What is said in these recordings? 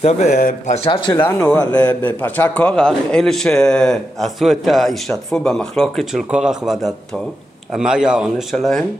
טוב, בפרשה שלנו, בפרשת קורח, אלה שעשו את ה... השתתפו במחלוקת של קורח ועדתו, מה היה העונש שלהם?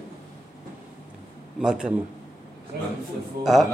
מה אתם... אה?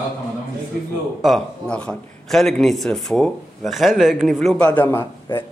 אה, נכון. חלק נשרפו וחלק נבלו באדמה.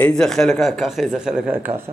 איזה חלק היה ככה, איזה חלק היה ככה?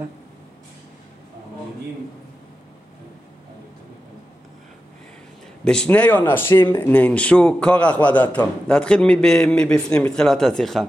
בשני עונשים נענשו קורח ועדתו. נתחיל מבפנים, מתחילת השיחה.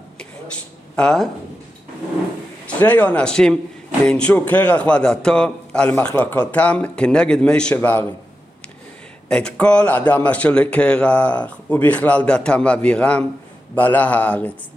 אה? שני עונשים נענשו קרח ועדתו על מחלקותם כנגד מי שברי. את כל אדם אשר לקרח ובכלל דתם ואווירם בעלה הארץ.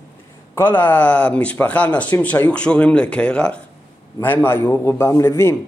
כל המשפחה, אנשים שהיו קשורים לקרח, מה הם היו? רובם לווים.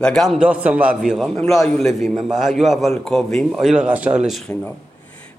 וגם דוסון ואבירום, הם לא היו לווים, הם היו אבל קרובים, אוי לרשע לשכינו.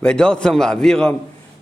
ודוסון ואבירום,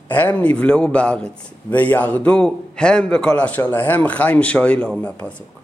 הם נבלעו בארץ, וירדו הם וכל אשר להם חיים שואלה, אומר הפסוק.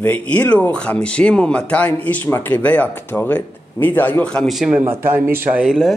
ואילו חמישים ומאתיים איש מקריבי הקטורת, מי זה היו חמישים ומאתיים איש האלה?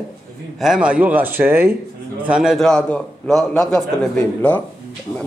הם היו ראשי סנהדרדו, לא, לאו דווקא לווים, לא?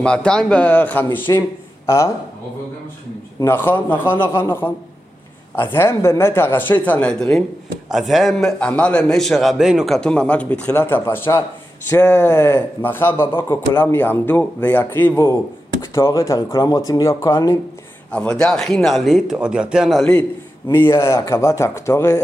מאתיים וחמישים, אה? הרוב היו גם השכנים נכון, נכון, נכון, נכון. אז הם באמת הראשי סנהדרין, אז הם, אמר להם משה רבינו, כתוב ממש בתחילת הפרשה, שמחר בבוקר כולם יעמדו ויקריבו קטורת, הרי כולם רוצים להיות כהנים. עבודה הכי נעלית, עוד יותר נעלית מהקרבת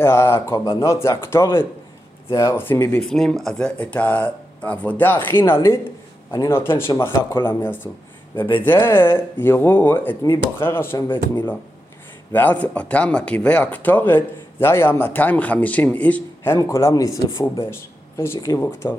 הקורבנות, זה הקטורת, זה עושים מבפנים, אז את העבודה הכי נעלית אני נותן שמחר כולם יעשו. ובזה יראו את מי בוחר השם ואת מי לא. ואז אותם מקיבי הקטורת, זה היה 250 איש, הם כולם נשרפו באש, אחרי שהקריבו קטורת.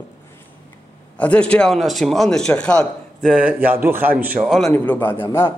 אז זה שתי העונשים, עונש אחד זה ירדו חיים שאולה נבלו באדמה,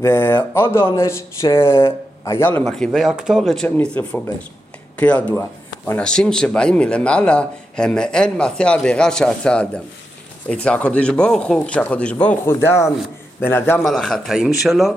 ועוד עונש שהיה למקיבי הקטורת שהם נשרפו באש. כידוע, עונשים שבאים מלמעלה הם מעין מעשה עבירה שעשה אדם. אצל הקדוש ברוך הוא, כשהקדוש ברוך הוא דן בן אדם על החטאים שלו,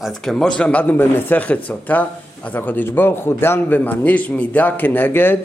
אז כמו שלמדנו במסכת סוטה, אז הקדוש ברוך הוא דן ומעניש מידה כנגד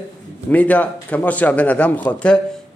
מידה, כמו שהבן אדם חוטא,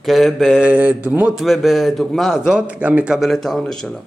בדמות ובדוגמה הזאת גם מקבל את העונש שלו.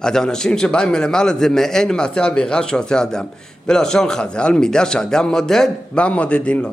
אז האנשים שבאים מלמעלה זה מעין מעשה עבירה שעושה אדם. בלשון חז"ל, מידה שאדם מודד, בה מודדים לו.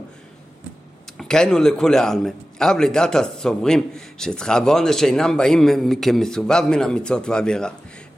כן הוא לכולי עלמא. אב לדעת הסוברים שצריכה ועונש אינם באים כמסובב מן המצוות והעבירה.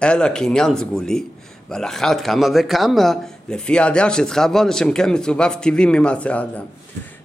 אלא כעניין סגולי, ועל אחת כמה וכמה, לפי הדעה שצריכה עוון שהם כן מסובב טבעי ממעשה האדם.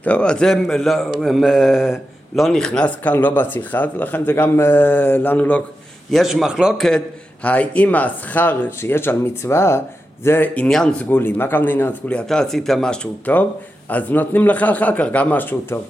טוב, אז זה לא, הם, אה, לא נכנס כאן, לא בשיחה, לכן זה גם אה, לנו לא... יש מחלוקת האם השכר שיש על מצווה זה עניין סגולי. מה כמובן עניין סגולי? אתה עשית משהו טוב, אז נותנים לך אחר כך גם משהו טוב.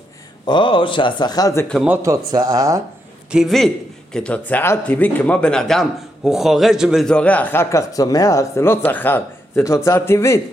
או שהשכר זה כמו תוצאה טבעית. כתוצאה טבעית, כמו בן אדם, הוא חורש וזורע, אחר כך צומח, זה לא שכר, זה תוצאה טבעית.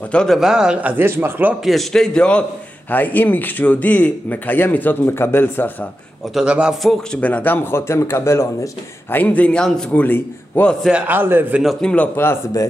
אותו דבר, אז יש מחלוק, יש שתי דעות, האם כשיהודי מקיים מצוות ומקבל שכר. אותו דבר הפוך, כשבן אדם חוטא מקבל עונש, האם זה עניין סגולי, הוא עושה א' ונותנים לו פרס ב',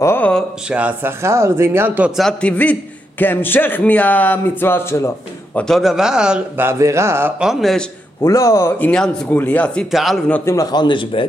או שהשכר זה עניין תוצאה טבעית כהמשך מהמצווה שלו. אותו דבר בעבירה, עונש הוא לא עניין סגולי, עשית א' ונותנים לך עונש ב',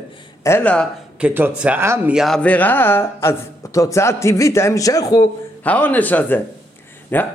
אלא כתוצאה מהעבירה, אז תוצאה טבעית, ההמשך הוא העונש הזה.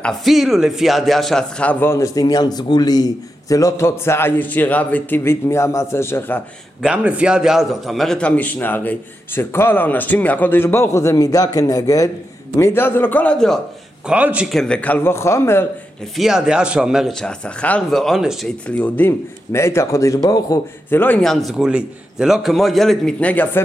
אפילו לפי הדעה שהשכר ועונש זה עניין סגולי, זה לא תוצאה ישירה וטבעית מהמעשה שלך. גם לפי הדעה הזאת, אומרת המשנה הרי, שכל העונשים מהקודש ברוך הוא זה מידה כנגד מידה זה לכל הדעות. כל שכן וקל וחומר, לפי הדעה שאומרת שהשכר ועונש אצל יהודים מאת הקודש ברוך הוא, זה לא עניין סגולי. זה לא כמו ילד מתנהג יפה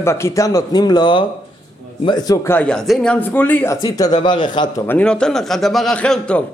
בכיתה, נותנים לו סוכריה. זה עניין סגולי, עשית דבר אחד טוב, אני נותן לך דבר אחר טוב.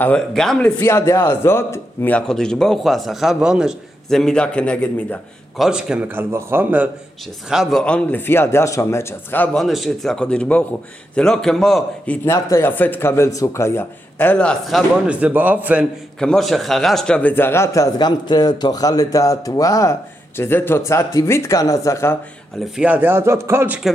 אבל גם לפי הדעה הזאת, מהקודש ברוך הוא, השכר ועונש זה מידה כנגד מידה. כל שכן וקל וחומר, ששכר ועון, לפי הדעה שאומרת שהשכר ועונש אצל הקודש ברוך הוא, זה לא כמו התנהגת יפה תקבל סוכריה, אלא השכר ועונש זה באופן כמו שחרשת וזרעת אז גם תאכל את התבואה, שזה תוצאה טבעית כאן השכר, לפי הדעה הזאת כל שכן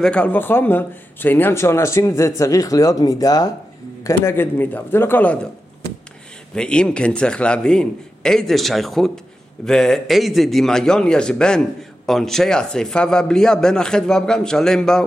וקל וחומר, שעניין של עונשים זה צריך להיות מידה כנגד מידה, וזה לא כל הדעות. ואם כן צריך להבין איזה שייכות ואיזה דמיון יש בין עונשי השריפה והבלייה, בין החטא והפגם שעליהם באו.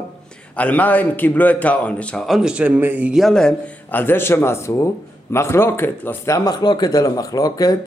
על מה הם קיבלו את העונש? העונש שהגיע להם על זה שהם עשו מחלוקת, לא סתם מחלוקת אלא מחלוקת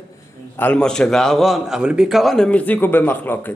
על משה ואהרון, אבל בעיקרון הם החזיקו במחלוקת.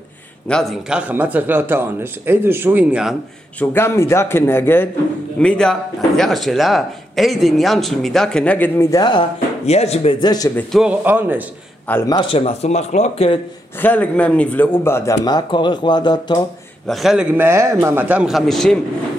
אז אם ככה, מה צריך להיות העונש? איזשהו עניין שהוא גם מידה כנגד מידה. אז זו השאלה, איזה עניין של מידה כנגד מידה יש בזה שבתור עונש על מה שהם עשו מחלוקת, חלק מהם נבלעו באדמה, כורך ועדתו, וחלק מהם, ה-250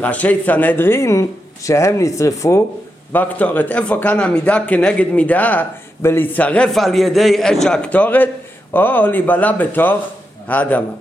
ראשי סנהדרין, שהם נשרפו בקטורת. איפה כאן המידה כנגד מידה בלהצטרף על ידי אש הקטורת או להיבלע בתוך האדמה?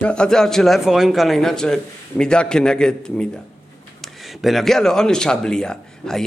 אז זו השאלה איפה רואים כאן העניין של מידה כנגד מידה. בנוגע לעונש הבליעה,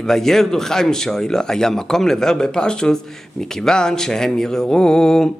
וירדו חיים שוילו, היה מקום לבאר בפשוס, מכיוון שהם ערערו,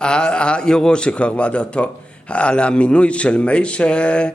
הערעור שכבר ועדתו, על המינוי של מישה,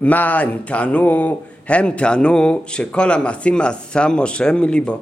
מה הם טענו? הם טענו שכל המעשים עשה משה מליבו.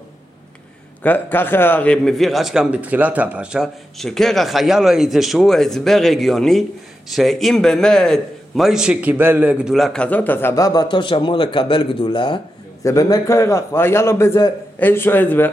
ככה הרי מביא רש גם בתחילת הפרשה, שקרח היה לו איזשהו הסבר הגיוני, שאם באמת מוישה קיבל גדולה כזאת, אז הבא בתור שאמור לקבל גדולה, זה באמת קרח, והיה לו בזה איזשהו הסבר.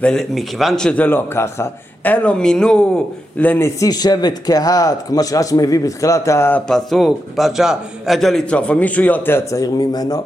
ומכיוון שזה לא ככה, אלו מינו לנשיא שבט קהת, כמו שרש"י מביא בתחילת הפסוק, פרשה את אליצוף, מישהו יותר צעיר ממנו,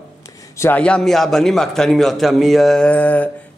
שהיה מהבנים הקטנים יותר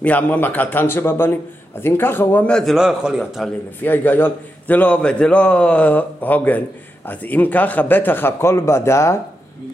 מהמרום הקטן שבבנים. אז אם ככה הוא אומר, זה לא יכול להיות הרי, לפי ההיגיון זה לא עובד, זה לא הוגן. אז אם ככה, בטח הכל בדע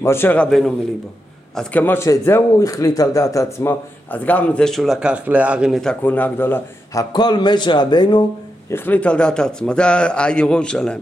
משה רבנו מליבו. אז כמו שאת זה הוא החליט על דעת עצמו, אז גם זה שהוא לקח לארין את הכהונה הגדולה, הכל משה רבנו החליט על דעת עצמו, זה הערעור שלהם.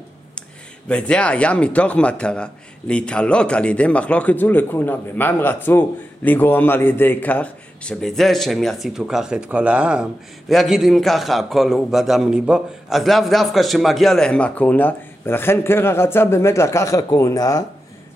וזה היה מתוך מטרה להתעלות על ידי מחלוקת זו לכהונה. ומה הם רצו לגרום על ידי כך? שבזה שהם יסיתו כך את כל העם ויגידו אם ככה הכל הוא בדם ליבו אז לאו דווקא שמגיע להם הכהונה ולכן קרח רצה באמת לקחת כהונה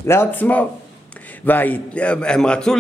לעצמו והם רצו,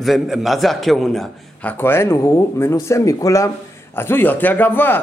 ומה זה הכהונה? הכהן הוא מנוסה מכולם אז הוא יותר גבוה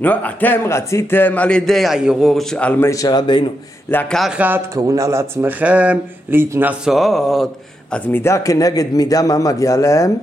נו, אתם רציתם על ידי הערעור על משה רבינו לקחת כהונה לעצמכם, להתנסות, אז מידה כנגד מידה מה מגיע להם?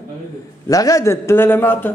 לרדת ללמטה.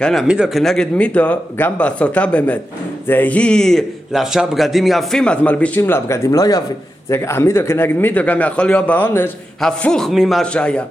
כן, המידו כנגד מידו, גם בסוטה באמת. זה היא לבשה בגדים יפים, אז מלבישים לה בגדים לא יפים. זה, המידו כנגד מידו גם יכול להיות בעונש הפוך ממה שהיה.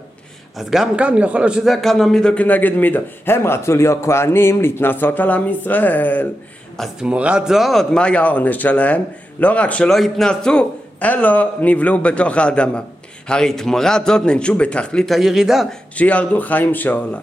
אז גם כאן יכול להיות שזה כאן המידו כנגד מידו. הם רצו להיות כהנים, להתנסות על עם ישראל. אז תמורת זאת, מה היה העונש שלהם? לא רק שלא התנסו, אלא נבלעו בתוך האדמה. הרי תמורת זאת ננשו בתכלית הירידה שירדו חיים שאולה.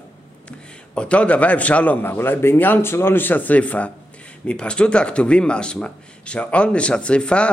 אותו דבר אפשר לומר אולי בעניין של עונש השריפה. מפשטות הכתובים משמע שעונש השריפה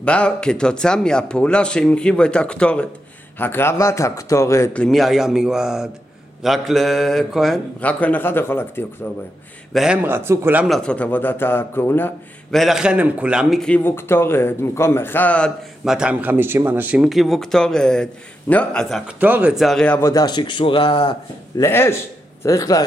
בא כתוצאה מהפעולה שהם הקריבו את הקטורת. הקרבת הקטורת למי היה מיועד? רק לכהן, רק כהן אחד יכול להקטיר קטורת. והם רצו כולם לעשות עבודת הכהונה, ולכן הם כולם הקריבו קטורת, במקום אחד, 250 אנשים הקריבו קטורת. נו, אז הקטורת זה הרי עבודה שקשורה לאש, צריך לה...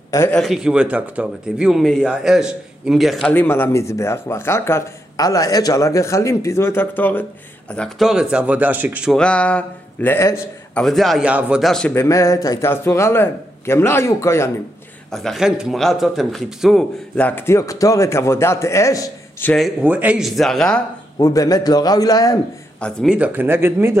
איך הקריבו את הקטורת? הביאו מהאש עם גחלים על המזבח, ואחר כך על האש, על הגחלים, פיזרו את הקטורת. אז הקטורת זה עבודה שקשורה לאש, אבל זה היה עבודה שבאמת הייתה אסורה להם, כי הם לא היו כהנים. אז לכן תמורת זאת הם חיפשו להקטיר קטורת עבודת אש, שהוא אש זרה, הוא באמת לא ראוי להם. אז מידו כנגד מידו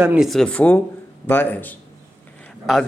הם נשרפו באש. אז...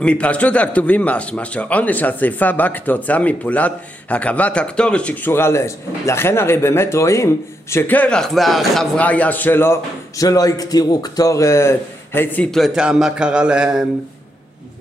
מפשטות הכתובים משמע שעונש השריפה בא כתוצאה מפעולת הקבת הקטורת שקשורה לאש. לכן הרי באמת רואים שקרח והחבריה שלו שלא הקטירו קטורת, הציתו את העם, מה קרה להם?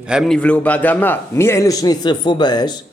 הם נבלעו באדמה. מי אלה שנשרפו באש?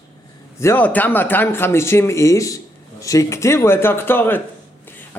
זה אותם 250 איש שהקטירו את הקטורת.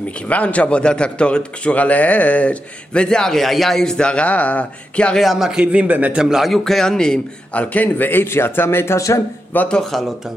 מכיוון שעבודת הקטורת קשורה לאש, וזה הרי היה איש זרה, כי הרי המקריבים באמת הם לא היו כהנים, על כן ואש שיצא מאת השם ותאכל אותם.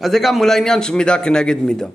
אז זה גם אולי עניין של מידה כנגד מידה.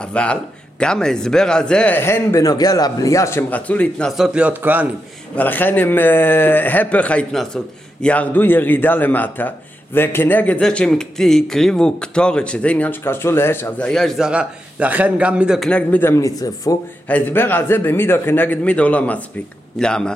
אבל גם ההסבר הזה, הן בנוגע לבלייה שהם רצו להתנסות להיות כהנים, ולכן הם אה, הפך ההתנסות, ירדו ירידה למטה, וכנגד זה שהם הקריבו קטורת, שזה עניין שקשור לאש, אז היה אש זרה, לכן גם מידו כנגד מידו הם נשרפו, ההסבר הזה במידו כנגד מידו לא מספיק. למה?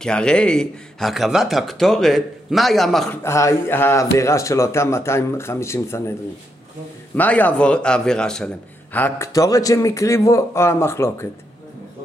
כי הרי הקרבת הקטורת, מה היה העבירה של אותם 250 סנהדרין? מה היה העבירה שלהם? הקטורת שהם הקריבו או המחלוקת?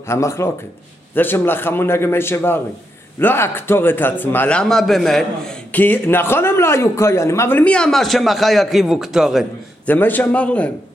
המחלוקת. זה שהם לחמו נגד מי שברי. לא הקטורת עצמה, למה באמת? כי נכון הם לא היו כהנים, אבל מי אמר שמחר יקריבו קטורת? זה מה שאמר להם.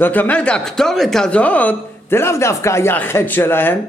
זאת אומרת, הקטורת הזאת, זה לאו דווקא היה החטא שלהם,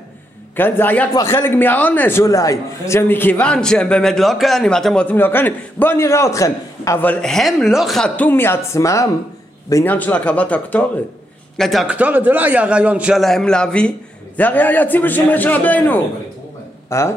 כן? זה היה כבר חלק מהעונש אולי, שמכיוון שהם באמת לא כהנים, אתם רוצים להיות כהנים, בואו נראה אתכם. אבל הם לא חטאו מעצמם בעניין של הקרבת הקטורת. את הקטורת זה לא היה הרעיון שלהם להביא, זה הרי היה ציווי של משה רבנו. אה?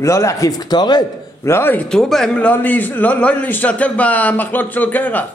לא להקריב קטורת? לא, יתרו בהם לא, לא, לא להשתתף במחלות של קרח.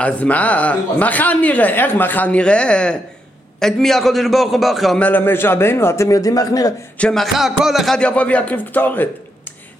אז מה, מחר נראה, איך מחר נראה? את מי הקודש ברוך הוא בוחר? אומר למשה רבנו, אתם יודעים איך נראה? שמחר כל אחד יבוא ויקריב קטורת.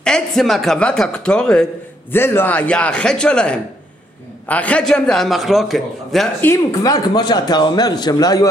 עצם הקרבת הקטורת זה לא היה החטא שלהם. החטא שלהם זה המחלוקת. אם כבר, כמו שאתה אומר, שהם לא היו,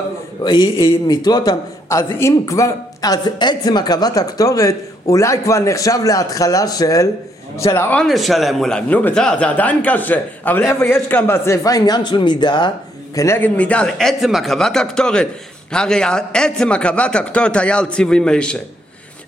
מיתרו אותם, אז אם כבר, אז עצם הקרבת הקטורת אולי כבר נחשב להתחלה של של העונש שלהם אולי, נו בסדר, זה עדיין קשה, אבל איפה יש כאן בשריפה עניין של מידה? כנגד מידה, על עצם הקרבת הקטורת, הרי עצם הקרבת הקטורת היה על ציווי משה.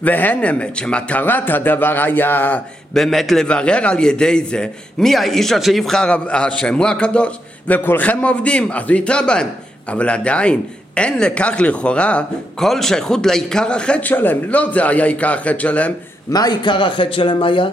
והן אמת שמטרת הדבר היה באמת לברר על ידי זה מי האיש אשר יבחר השם הוא הקדוש וכולכם עובדים אז הוא יתראה בהם. אבל עדיין אין לכך לכאורה כל שייכות לעיקר החטא שלהם. לא זה היה עיקר החטא שלהם. מה עיקר החטא שלהם היה?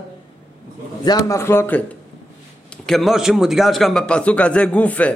זה המחלוקת כמו שמודגש גם בפסוק הזה גופה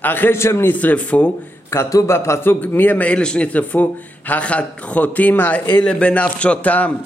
אחרי שהם נשרפו כתוב בפסוק מי הם אלה שנשרפו? החוטאים האלה בנפשותם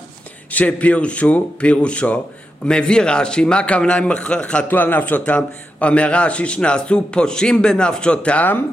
שפירשו, פירושו מביא רש"י, מה הכוונה אם חטאו על נפשותם? אומר רש"י שנעשו פושעים בנפשותם,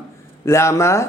למה?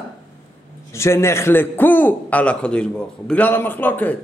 שנחלקו על הקדוש ברוך הוא, בגלל המחלוקת.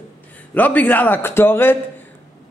לא בגלל הקטורת,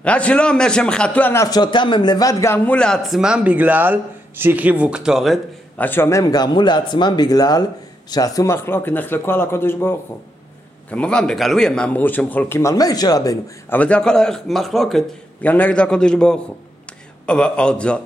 רש"י לא אומר שהם חטאו על נפשותם, הם לבד גרמו לעצמם בגלל שהקריבו קטורת, רש"י אומר הם גרמו לעצמם בגלל שעשו מחלוקת, נחלקו על הקודש ברוך הוא. כמובן, בגלוי הם אמרו שהם חולקים על משה רבנו, אבל זה הכל מחלוקת גם נגד הקודש ברוך הוא. ועוד זאת,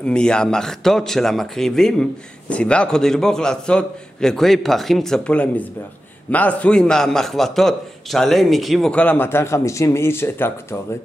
מהמחטות של המקריבים, ציווה הקודש ברוך לעשות ריקויי פחים צפו למזבח. מה עשו עם המחבטות שעליהם הקריבו כל ה-250 איש את הקטורת?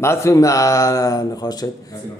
מה עשו עם הנחושת?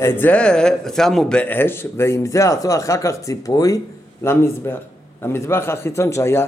את זה שמו באש, ועם זה עשו אחר כך ציפוי למזבח, למזבח החיצון שהיה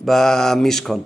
במשכון.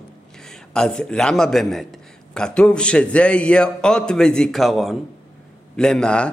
אז למה באמת? כתוב שזה יהיה אות וזיכרון, למה?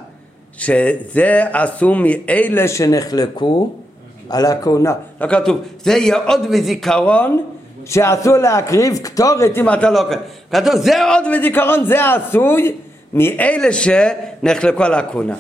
שזה עשו מאלה שנחלקו על הכהונה. לא כתוב, זה יהיה אות וזיכרון שאסור להקריב קטורת אם אתה לא... כתוב, זה אות וזיכרון, זה עשוי מאלה שנחלקו על הכהונה.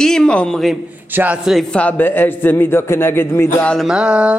אם אומרים שהשריפה באש זה מידו כנגד מידו על מה?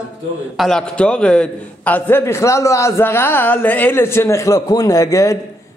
על הקטורת. אז זה בכלל לא אזהרה לאלה שנחלקו נגד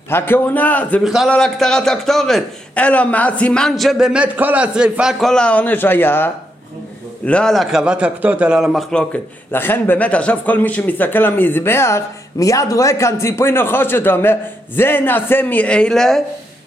הכהונה, זה בכלל על הקטרת הקטורת. אלא מה? סימן שבאמת כל השריפה, כל העונש היה לא על הקרבת הקטורת אלא על המחלוקת. לכן באמת עכשיו כל מי שמסתכל על המזבח מיד רואה כאן ציפוי נחושת, אומר זה נעשה מאלה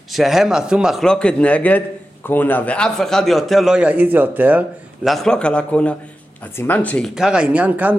שהם עשו מחלוקת נגד כהונה, ואף אחד יותר לא יעז יותר לחלוק על הכהונה. אז סימן שעיקר העניין כאן,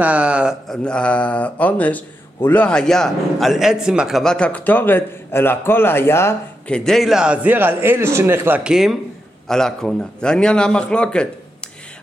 העונש, הוא לא היה על עצם הקרבת הקטורת, אלא הכל היה כדי להזהיר על אלה שנחלקים על הכהונה. זה עניין המחלוקת.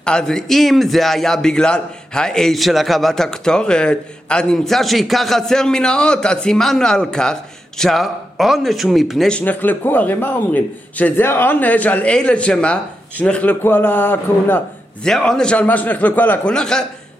אז אם זה היה בגלל האש של הקרבת הקטורת, אז נמצא שעיקר חסר מן האות, אז סימנו על כך שהעונש הוא מפני שנחלקו, הרי מה אומרים? שזה עונש על אלה שמה? שנחלקו על הכהונה. זה עונש על מה שנחלקו על הכהונה,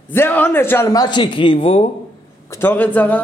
זה עונש על מה שהקריבו קטורת זרה.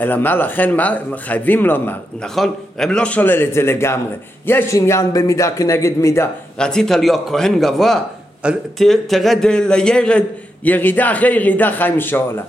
אלא מה לכן, מה חייבים לומר, נכון? רב לא שולל את זה לגמרי. יש עניין במידה כנגד מידה. רצית להיות כהן גבוה, תרד לירד, ירידה אחרי ירידה חיים שאולה.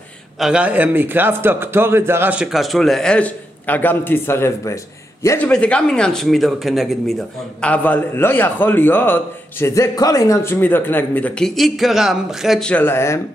מקרפתו קטורת זרה שקשור לאש, גם תישרף באש. יש בזה גם עניין של מידו כנגד מידו, אבל לא יכול להיות שזה כל העניין של מידו כנגד מידו, כי עיקר החטא שלהם,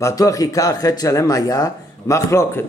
בטוח עיקר החטא שלהם היה מחלוקת.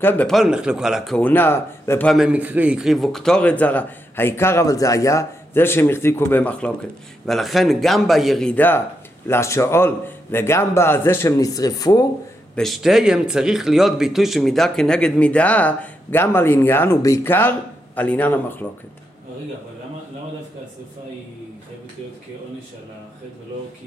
כן, בפועל הם נחלקו על הכהונה, בפעם הם הקריבו קטורת זרה, העיקר אבל זה היה זה שהם החזיקו במחלוקת. ולכן גם בירידה לשאול וגם בזה שהם נשרפו, בשתיהם צריך להיות ביטוי של מידה כנגד מידה גם על עניין ובעיקר על עניין המחלוקת. רגע, אבל למה, למה דווקא השרפה היא חייבת להיות כעונש על החטא ולא כי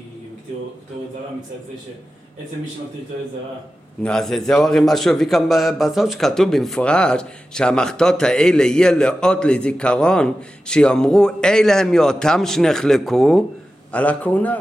הם הקטירו כתובת זרה מצד זה שעצם מי שמקטיר כתובת זרה נו, אז זהו הרי מה שהוא הביא כאן בסוף, שכתוב במפורש שהמחטות האלה יהיה לאות לזיכרון, שיאמרו אלה הם מאותם שנחלקו על הכהונה.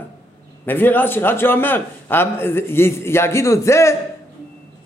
מביא רש"י, רש"י אומר, יגידו זה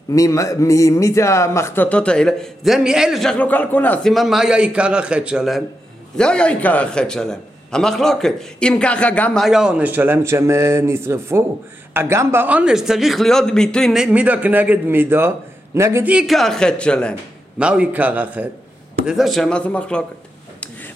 מי זה המחטטות האלה? זה מאלה שנחלקו על הכהונה, סימן מה היה עיקר החטא שלהם? זה היה עיקר החטא שלהם, המחלוקת. אם ככה גם מה היה העונש שלהם שהם אה, נשרפו? גם בעונש צריך להיות ביטוי מידו כנגד מידו, נגד עיקר החטא שלהם. מהו עיקר החטא? זה זה שהם עשו מחלוקת.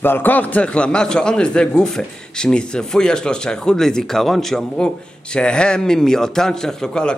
ועל כוח צריך לומר שהעונש זה גופה, שנשרפו יש לו שייכות לזיכרון שאמרו שהם מאותן שנחלקו על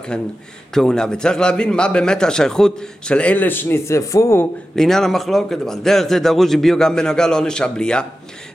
הכהונה וצריך להבין מה באמת השייכות של אלה שנשרפו לעניין המחלוקת אבל דרך זה דרוש ביור גם בנוגע לעונש הבליעה.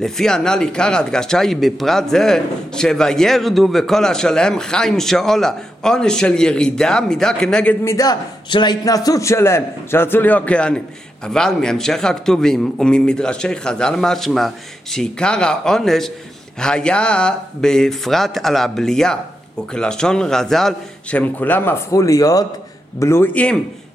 לפי הנ"ל עיקר ההדגשה היא בפרט זה שוירדו וכל השלהם חיים שאולה. עונש של ירידה מידה כנגד מידה של ההתנסות שלהם שרצו להיות כהנים. אבל מהמשך הכתובים וממדרשי חז"ל משמע שעיקר העונש היה בפרט על הבליעה וכלשון רז"ל שהם כולם הפכו להיות בלויים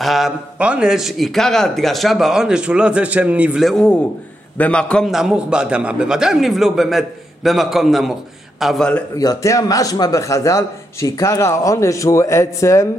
העונש, עיקר ההדגשה בעונש הוא לא זה שהם נבלעו במקום נמוך באדמה, בוודאי הם נבלעו באמת במקום נמוך, אבל יותר משמע בחז"ל שעיקר העונש הוא עצם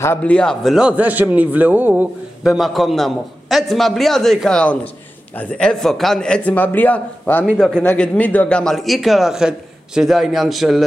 הבליעה, ולא זה שהם נבלעו במקום נמוך. עצם הבליעה זה עיקר העונש. אז איפה כאן עצם הבליעה? הוא העמידו כנגד מידו גם על עיקר החטא, שזה העניין של,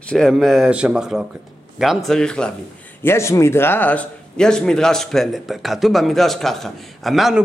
של, של מחלוקת. גם צריך להבין. יש מדרש, יש מדרש פלא, כתוב במדרש ככה, אמרנו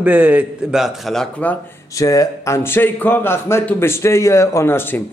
בהתחלה כבר שאנשי קורח מתו בשתי עונשים.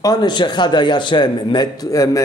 עונש אחד היה שהם מת, הם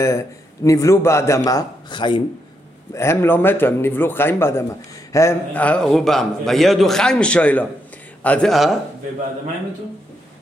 נבלו באדמה, חיים, הם לא מתו, הם נבלו חיים באדמה. הם רובם. וירדו חיים שואלו. אה? ובאדמה הם מתו?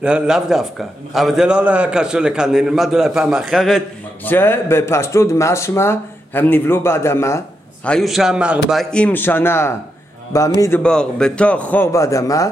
לא, לאו דווקא, אבל זה לא קשור לכאן, נלמד אולי פעם אחרת, שבפשטות משמע הם נבלו באדמה, היו שם ארבעים שנה במדבור בתוך חור באדמה,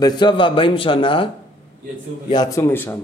בסוף ארבעים שנה יצאו משם.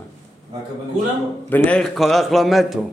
כולם? בני קורח לא מתו.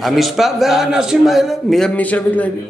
המשפט והאנשים האלה, מי שבט לוי.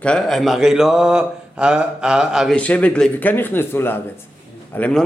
כן, הם הרי לא, הרי שבט לוי כן נכנסו לארץ. אבל הם לא,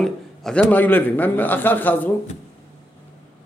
אז הם היו לווים, הם אחר חזרו.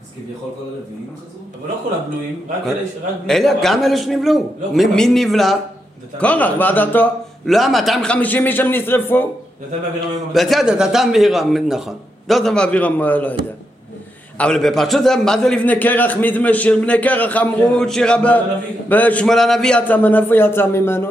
אז כביכול כל הלווים חזרו? אבל לא כל הבנויים, רק כן. אלה, אלה גם אלה שנבלעו. לא מי נבלע? קורח ועדתו. לא, 250 איש הם נשרפו. בסדר, דתן ואירם, נכון. דתן ואבירם לא יודע. אבל בפרשות זה, מה זה לבני קרח? מי זה משיר בני קרח? אמרו שיר הבא, בשמואל הנביא יצא, מאיפה יצא ממנו?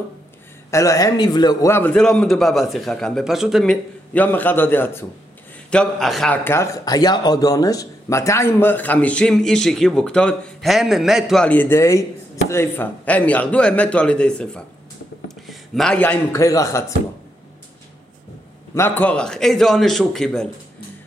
אלא הם נבלעו, אבל זה לא מדובר בשיחה כאן, בפשוט הם יום אחד עוד יצאו. טוב, אחר כך היה עוד עונש, 250 איש הקריבו קטורת, הם מתו על ידי שריפה. הם ירדו, הם מתו על ידי שריפה. מה היה עם קרח עצמו? מה קורח? איזה עונש הוא קיבל?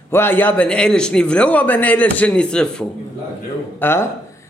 הוא היה בין אלה שנבלעו או בין אלה שנשרפו? אה?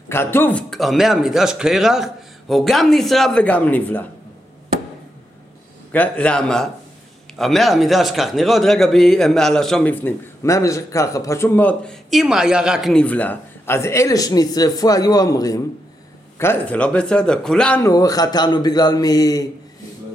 כתוב, אומר המדרש קרח, הוא גם נשרף וגם נבלע. כן? למה? אומר המדרש כך, נראה עוד רגע מהלשון בפנים. אומר המדרש ככה, פשוט מאוד, אם היה רק נבלע, אז אלה שנשרפו היו אומרים, כן, זה לא בסדר, כולנו חטאנו בגלל מי?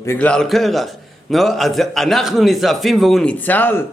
בגלל קרח. נו, אז אנחנו נשרפים והוא ניצל,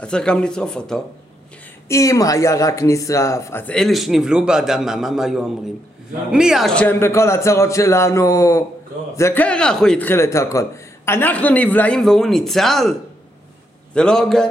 אז צריך גם לשרוף אותו. אם היה רק נשרף, אז אלה שנבלעו באדמה, מה הם היו אומרים? מי אשם בכל הצרות שלנו? זה קרח, הוא התחיל את הכל. אנחנו נבלעים והוא ניצל? זה לא הוגן.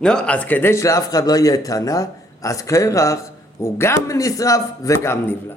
נו, אז כדי שלאף אחד לא יהיה טענה, אז קרח הוא גם נשרף וגם נבלע.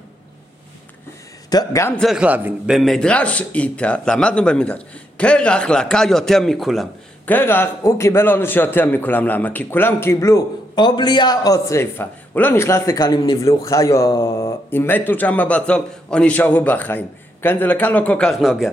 טוב, גם צריך להבין, במדרש איתה, למדנו במדרש, קרח לקה יותר מכולם. קרח, הוא קיבל עונש יותר מכולם, למה? כי כולם קיבלו או בליעה או שריפה. הוא לא נכנס לכאן אם נבלעו חי או אם מתו שם בסוף או נשארו בחיים. כן, זה לכאן לא כל כך נוגע.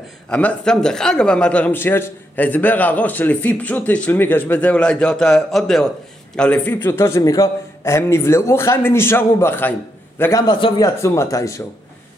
סתם, דרך אגב, אמרתי לכם שיש הסבר ארוך שלפי פשוטי של מיקרו, יש בזה אולי דעות, עוד דעות, אבל לפי פשוטו של מיקרו, הם נבלעו חיים ונשארו בחיים. וגם בסוף יצאו מתישהו.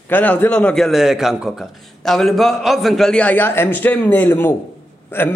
כן, אבל זה לא נוגע לכאן כל כך. אבל באופן כללי היה, הם שתיהם נעלמו. הם,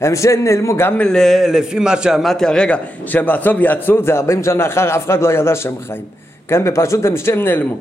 הם שתיהם נעלמו גם לפי מה שאמרתי הרגע, שבסוף יצאו, זה 40 שנה אחר, אף אחד לא ידע שהם חיים. כן, ופשוט הם שתיהם נעלמו.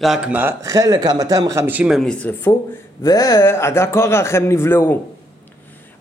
רק מה, חלק, ה-250 הם נשרפו, ועד הקורח הם נבלעו.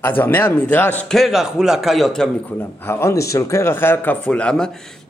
אז אומר המדרש, קרח הוא לקה יותר מכולם. העונש של קרח היה כפול, למה?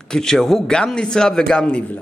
כי שהוא גם נשרף וגם נבלע.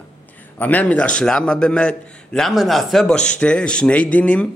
אומר המדרש, למה באמת? למה נעשה בו שתי, שני דינים?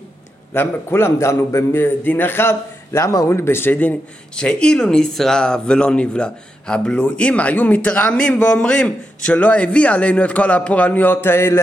למה כולם דנו בדין אחד? למה הוא דינים? שאילו נשרף ולא נבלע. הבלועים היו מתרעמים ואומרים שלא הביא עלינו את כל הפורעניות האלה,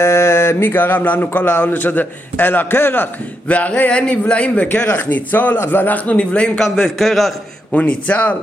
מי גרם לנו כל העונש הזה? אלא קרח. והרי אין נבלעים וקרח ניצול, אז אנחנו נבלעים כאן וקרח הוא ניצל.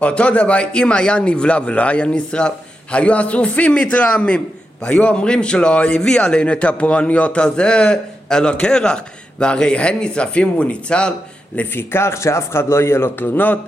אותו דבר, אם היה נבלע ולא היה נשרף, היו השרופים מתרעמים. והיו אומרים שלא הביא עלינו את הפורעניות הזה, אלא קרח. והרי הם נשרפים והוא ניצל, לפיכך שאף אחד לא יהיה לו תלונות,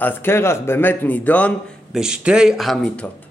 אז קרח באמת נידון בשתי המיטות.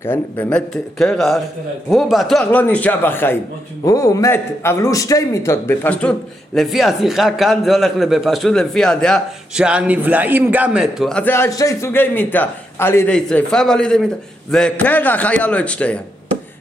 כן, באמת קרח, הוא בטוח לא נשאר בחיים, הוא מת, אבל הוא שתי מיטות, בפשטות, לפי השיחה כאן זה הולך בפשטות לפי הדעה שהנבלעים גם מתו, אז זה שתי סוגי מיטה, על ידי שריפה ועל ידי מיטה, וקרח היה לו את שתיהם.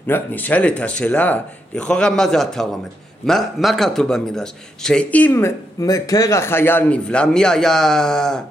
נשאלת השאלה, לכאורה מה זה התרעומת? מה, מה כתוב במדרש? שאם קרח היה נבלע, מי היה...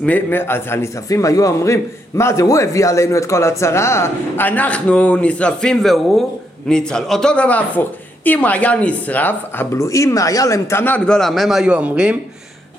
מ, מ, אז הנשרפים היו אומרים, מה זה, הוא הביא עלינו את כל הצרה, אנחנו נשרפים והוא ניצל. אותו דבר הפוך. אם היה נשרף, הבלועים היה להם טענה גדולה, מה הם היו אומרים?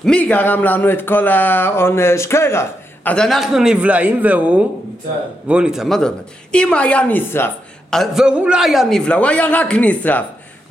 מי גרם לנו את כל העונש? קרח. אז אנחנו נבלעים והוא... ניצל. והוא ניצל. מה זה אומר? אם היה נשרף, והוא לא היה נבלע, הוא היה רק נשרף.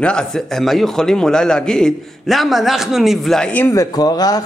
אז הם היו יכולים אולי להגיד, למה אנחנו נבלעים וקורח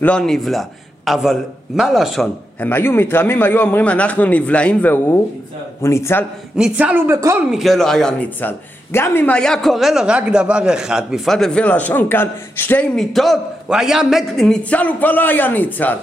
לא נבלע? אבל מה לשון? הם היו מתרמים, היו אומרים אנחנו נבלעים והוא ניצל. הוא ניצל. ניצל הוא בכל מקרה לא היה ניצל. גם אם היה קורה לו רק דבר אחד, בפרט לפי הלשון כאן, שתי מיטות, הוא היה מת, ניצל הוא כבר לא היה ניצל.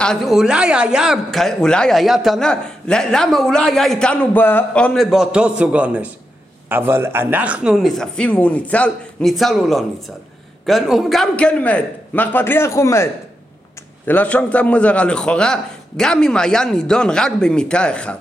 אז אולי היה, אולי היה טענה, למה הוא לא היה איתנו באותו סוג עונש? אבל אנחנו נשרפים והוא ניצל, ניצל הוא לא ניצל. כן, הוא גם כן מת, מה אכפת לי איך הוא מת? זה לשון קצת מוזרה, לכאורה גם אם היה נידון רק במיטה אחת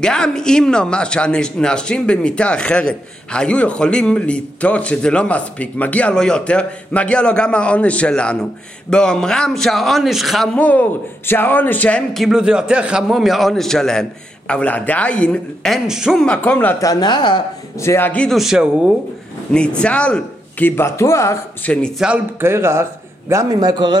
גם אם נאמר שהנשים במיטה אחרת היו יכולים לטעות שזה לא מספיק, מגיע לו יותר, מגיע לו גם העונש שלנו. באומרם שהעונש חמור, שהעונש שהם קיבלו זה יותר חמור מהעונש שלהם, אבל עדיין אין שום מקום לטענה שיגידו שהוא ניצל, כי בטוח שניצל קרח, גם אם היה קורה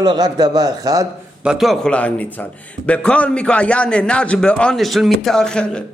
לו רק דבר אחד, בטוח הוא לא היה ניצל. בכל מקרה היה נענש בעונש של מיטה אחרת.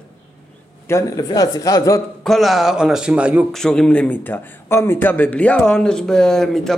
כן, לפי השיחה הזאת כל העונשים היו קשורים למיטה. או מיטה בבליעה או עונש במיטה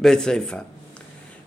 בצריפה.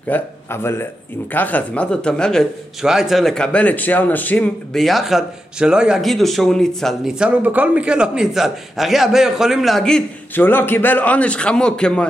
כן? אבל אם ככה, אז מה זאת אומרת שהוא היה צריך לקבל את שני העונשים ביחד, שלא יגידו שהוא ניצל. ניצל הוא בכל מקרה לא ניצל. הרי הרבה יכולים להגיד שהוא לא קיבל עונש חמור כמו...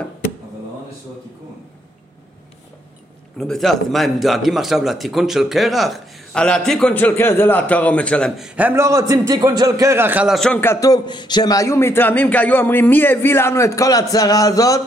נו בסדר, אז מה, הם דואגים עכשיו לתיקון של קרח? על התיקון של קרח זה לא התרעומת שלהם. הם לא רוצים תיקון של קרח, הלשון כתוב שהם היו מתרעמים כי היו אומרים מי הביא לנו את כל הצרה הזאת?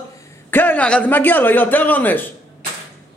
קרח, אז מגיע לו יותר עונש.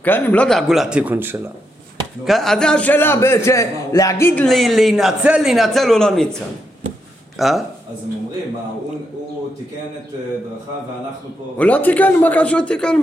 כן, הם לא דאגו לתיקון שלו. כן, אז זו השאלה, להגיד לי להינצל, להינצל הוא לא ניצל. אה? אז הם אומרים, הוא, תיקן את אה, דרכיו ואנחנו פה... הוא לא תיקן, מה קשור תיקן?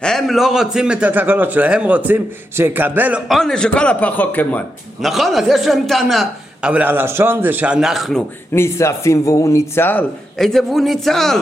הם לא רוצים את התקנות שלהם, הם רוצים שיקבל עונש שכל הפחות כמוהם. נכון, אז יש להם טענה. אבל הלשון זה שאנחנו נשרפים והוא ניצל. איזה והוא ניצל?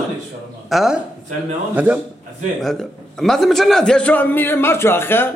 אה? ניצל מעונש. מה זה משנה? אז יש לו משהו אחר.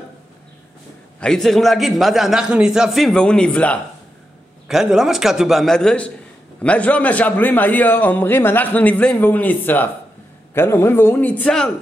היו צריכים להגיד, מה זה אנחנו נשרפים והוא נבלע. כן, זה לא מה שכתוב במדרש. מה שאומר שהבלויים היו אומרים אנחנו נבלים והוא נשרף. כן, אומרים והוא ניצל.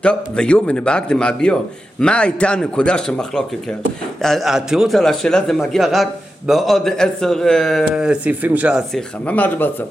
טוב, ויומן בהקדם הביור, מה הייתה הנקודה של מחלוקת קרח? התירוץ על השאלה זה מגיע רק בעוד עשר uh, סעיפים של השיחה, ממש בסוף.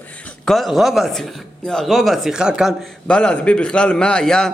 רוב השיחה, רוב השיחה כאן בא להסביר בכלל מה היה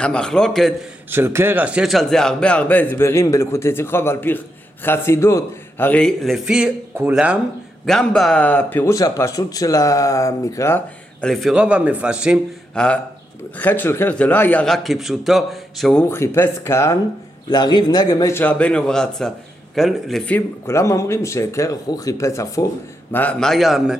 המחלוקת של קרח, שיש על זה הרבה הרבה הסברים בלקוטי שיחו ועל פי חסידות, הרי לפי כולם, גם בפירוש הפשוט של המקרא, לפי רוב המפרשים, החטא של קרח זה לא היה רק כפשוטו שהוא חיפש כאן לריב נגד משה רבינו ורצה. כן, לפי, כולם אומרים שקרח הוא חיפש הפוך, מה, מה היה,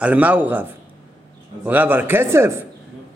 על מה הוא רב? הוא רב על כסף?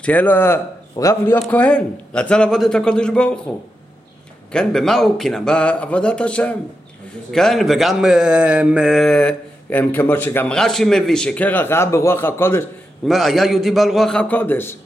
שיהיה לו, רב להיות כהן, רצה לעבוד את הקודש ברוך הוא. כן, במה הוא קינא? בעבודת השם. כן, וגם אה, הם, אה, הם, כמו שגם רש"י מביא, שקרח ראה ברוח הקודש, היה יהודי בעל רוח הקודש.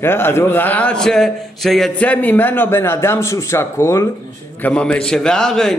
כן? אז הוא ראה ש, שיצא ממנו בן אדם שהוא שקול, כמו משה וארן.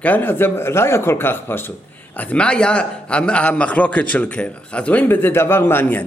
כן? אז זה לא היה כל כך פשוט. אז מה היה המחלוקת של קרח? אז רואים בזה דבר מעניין.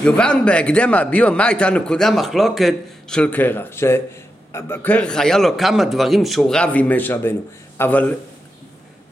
יובן בהקדם הביו מה הייתה נקודה מחלוקת של קרח. שקרח היה לו כמה דברים שהוא רב עם משה רבנו, אבל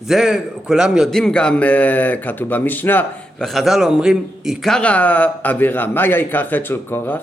זה כולם יודעים גם, uh, כתוב במשנה, וחז"ל אומרים, עיקר העבירה, מה היה עיקר החטא של קורח?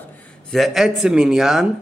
זה עצם עניין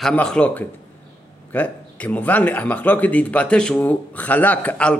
המחלוקת. Okay? כן? כמובן, המחלוקת התבטא שהוא חלק על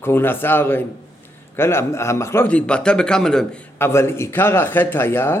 כהונס ארן. כן? המחלוקת התבטא בכמה דברים, אבל עיקר החטא היה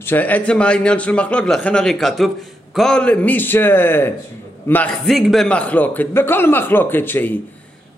שעצם העניין של מחלוקת, לכן הרי כתוב כל מי שמחזיק במחלוקת, בכל מחלוקת שהיא,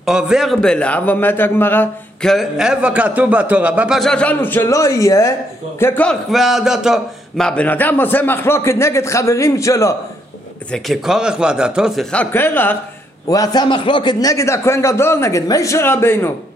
עובר בלאו, אומרת הגמרא, כאיפה כתוב בתורה, בפרשה שלנו שלא יהיה ככוח ועדתו. מה, בן אדם עושה מחלוקת נגד חברים שלו, זה ככורח ועדתו, סליחה, קרח, הוא עשה מחלוקת נגד הכהן גדול, נגד מישר רבינו.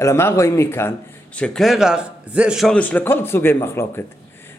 אלא מה רואים מכאן? שקרח זה שורש לכל סוגי מחלוקת.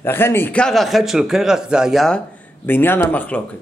לכן עיקר החטא של קרח זה היה בעניין המחלוקת.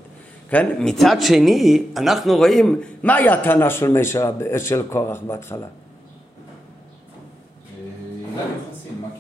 כן? מצד שני, אנחנו רואים מה היה הטענה של, מישר, של קורח בהתחלה.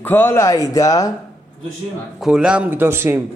כל העדה, כולם קדושים,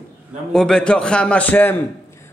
ובתוכם השם,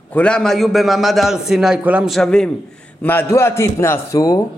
כולם היו במעמד הר סיני, כולם שווים. מדוע תתנסו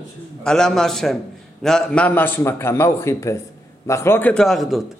על עם השם? מה משמע כאן? מה הוא חיפש? מחלוקת או אחדות?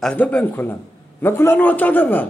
אחדות בין כולם. מה כולנו אותו דבר.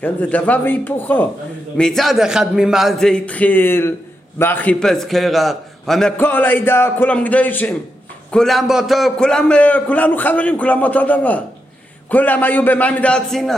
כן, זה דבר והיפוכו. מצד אחד ממה זה התחיל, מה חיפש קרח? הוא אומר כל העדה, כולם קדושים. כולם באותו, כולם, כולנו חברים, כולם אותו דבר. כולם היו במים מדעת סיני.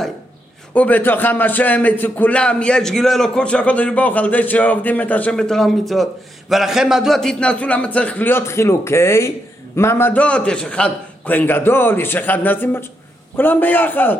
ובתוכם השם, אצל כולם יש גילוי אלוקות של הקודש ברוך על זה שעובדים את השם בתורה ומצוות. ולכן מדוע תתנסו? למה צריך להיות חילוקי מעמדות? יש אחד כהן גדול, יש אחד נשיא, כולם ביחד.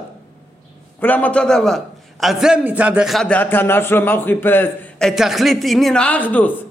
כולם אותו דבר. אז זה מצד אחד הטענה שלו, מה הוא חיפש? את תכלית עניין האחדוס.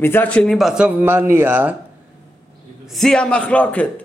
מצד שני בסוף מה נהיה? שיא המחלוקת.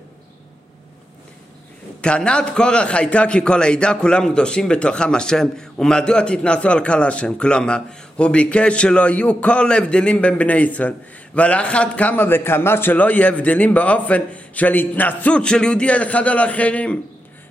טענת קורח הייתה כי כל העדה כולם קדושים בתוכם השם ומדוע תתנסו על קהל השם? כלומר הוא ביקש שלא יהיו כל הבדלים בין בני ישראל ועל אחת כמה וכמה שלא יהיה הבדלים באופן של התנסות של יהודי אחד על אחרים.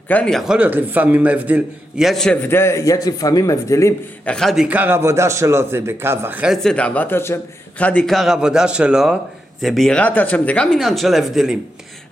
כן, יכול להיות לפעמים הבדל, יש, הבדל, יש לפעמים הבדלים, אחד עיקר העבודה שלו זה בקו החסד, אהבת השם, אחד עיקר העבודה שלו זה ביראת השם, זה גם עניין של הבדלים,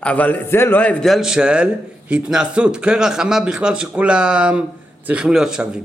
אבל זה לא הבדל של התנסות, קרח אמר בכלל שכולם צריכים להיות שווים,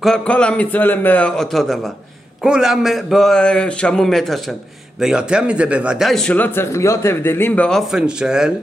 כל, כל עם ישראל הם אה, אותו דבר, כולם אה, שמעו מת השם, ויותר מזה בוודאי שלא צריך להיות הבדלים באופן של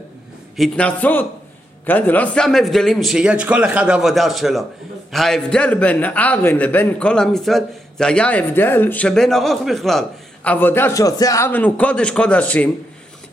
התנסות כן? זה לא סתם הבדלים שיש כל אחד עבודה שלו. ההבדל בין ארן לבין כל עם ישראל זה היה הבדל שבין ארוך בכלל. עבודה שעושה ארן הוא קודש קודשים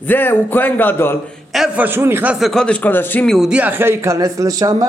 זה הוא כהן גדול איפה שהוא נכנס לקודש קודשים יהודי אחר ייכנס לשם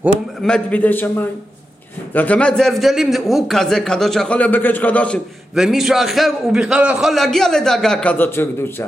הוא מת בידי שמיים זאת אומרת זה הבדלים, הוא כזה קדוש שיכול להיות בקודש קודשים ומישהו אחר הוא בכלל לא יכול להגיע לדרגה כזאת של קדושה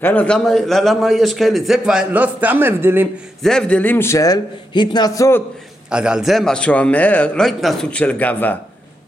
כן, אז למה, למה יש כאלה? זה כבר לא סתם הבדלים, זה הבדלים של התנסות. אז על זה מה שהוא אומר, לא התנסות של גאווה,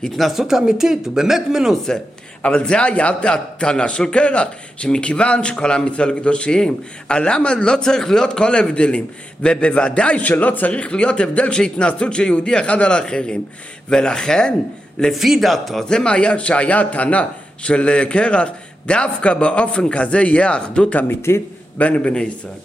התנסות אמיתית, הוא באמת מנוסה. אבל זה היה הטענה של קרח, שמכיוון שכל עם ישראל קדושים, למה לא צריך להיות כל ההבדלים? ובוודאי שלא צריך להיות הבדל של התנסות של יהודי אחד על האחרים. ולכן, לפי דעתו, זה מה היה, שהיה הטענה של קרח, דווקא באופן כזה יהיה אחדות אמיתית בין בני ישראל.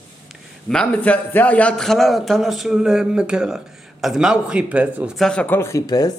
מה, זה היה התחלה הטענה של אה, קרח. אז מה הוא חיפש? הוא סך הכל חיפש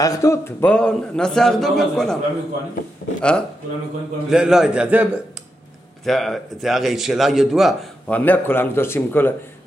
אחדות, בואו נעשה אחדות בין כולם. אה? לא יודע, זה הרי שאלה ידועה, הוא אומר כולם קדושים,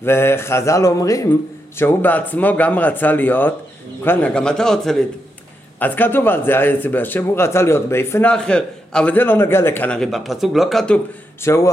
וחז"ל אומרים שהוא בעצמו גם רצה להיות, כן, גם אתה רוצה להיות. אז כתוב על זה, שהוא רצה להיות באופן אחר, אבל זה לא נוגע לכאן, הרי בפסוק לא כתוב שהוא,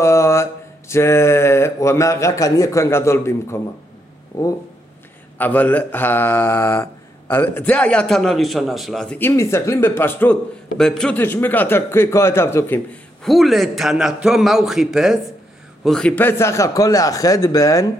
שהוא אומר רק אני אהיה כהן גדול במקומו. הוא, אבל זה היה הטענה הראשונה שלה. אז אם מסתכלים בפשטות, בפשוט ישמעו אתה קורא את הפסוקים. הוא לטענתו מה הוא חיפש? הוא חיפש סך הכל לאחד בין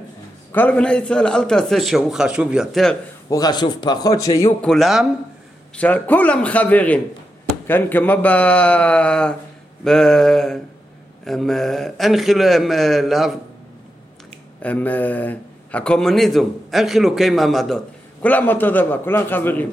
כל בני ישראל. אל תעשה שהוא חשוב יותר, הוא חשוב פחות, שיהיו כולם, כולם חברים. כן, כמו ב... ב... הם, אין חילוק, הם לאו, הם הקומוניזם, אין חילוקי מעמדות. כולם אותו דבר, כולם חברים.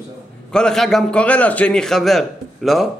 כל אחד גם קורא לשני חבר, לא?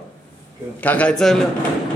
ככה אצל...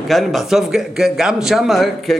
כן, בסוף גם שם,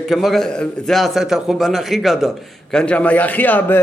כמו, זה עשה את החורבן הכי גדול, כן, שם היה הכי הרבה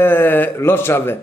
לא שווה.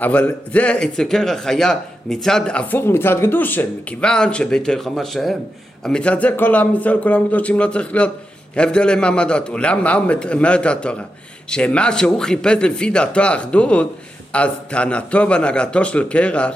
אבל זה אצל קרח היה מצד, הפוך מצד קדושה, מכיוון שבית חומה שהם, מצד זה כל עם ישראל, כולם קדושים, לא צריך להיות הבדל עם מעמדות. אולם מה אומרת התורה? שמה שהוא חיפש לפי דעתו האחדות, אז טענתו והנהגתו של קרח,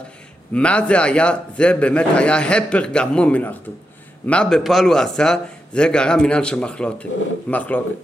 מה זה היה? זה באמת היה הפך גמור מן האחדות. מה בפועל הוא עשה? זה גרם עניין של מחלוקת. מחלוקת.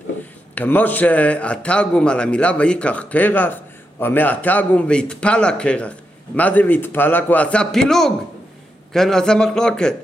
כמו שהתרגום על המילה ויקח קרח, אומר התרגום והתפל הקרח. מה זה והתפלק? הוא עשה פילוג. כן, הוא עשה מחלוקת.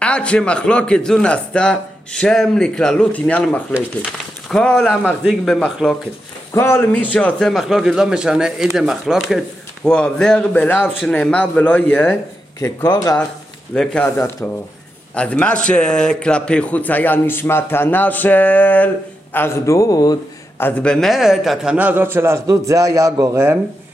עד שמחלוקת זו נעשתה שם לכללות עניין המחלוקת. כל המחזיק במחלוקת כל מי שעושה מחלוקת, לא משנה איזה מחלוקת, הוא עובר בלאו שנאמר ולא יהיה כקורח וכעדתו. אז מה שכלפי חוץ היה נשמע טענה של אחדות, אז באמת הטענה הזאת של האחדות זה היה גורם,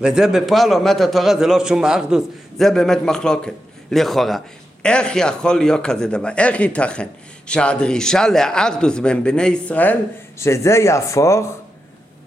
וזה בפועל אומרת התורה זה לא שום אחדות, זה באמת מחלוקת, לכאורה. איך יכול להיות כזה דבר? איך ייתכן שהדרישה לאחדות בין בני ישראל, שזה יהפוך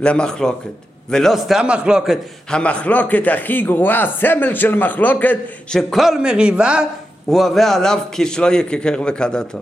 למחלוקת. ולא סתם מחלוקת, המחלוקת הכי גרועה, הסמל של מחלוקת, שכל מריבה הוא עובר עליו כשלא ככרך וכדתו.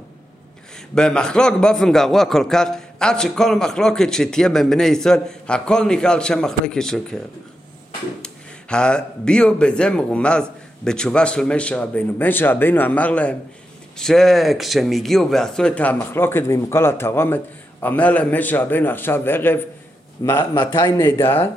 במחלוק באופן גרוע כל כך, עד שכל מחלוקת שתהיה בין בני ישראל, הכל נקרא על שם מחלקת של כרך. הביאו בזה מרומז בתשובה של משה רבינו. משה רבינו אמר להם שכשהם הגיעו ועשו את המחלוקת ועם כל התרומת, אומר להם משה רבינו עכשיו ערב מתי נדע?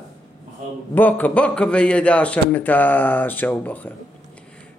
בוקר, בוקר וידע השם את אשר הוא בוחר.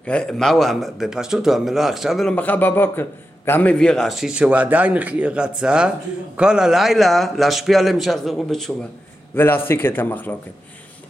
כן? מה הוא אמר? בפשטות הוא אומר לו עכשיו ולא מחר בבוקר. גם מביא רש"י שהוא עדיין רצה כל הלילה להשפיע עליהם שיחזרו בתשובה ולהפסיק את המחלוקת.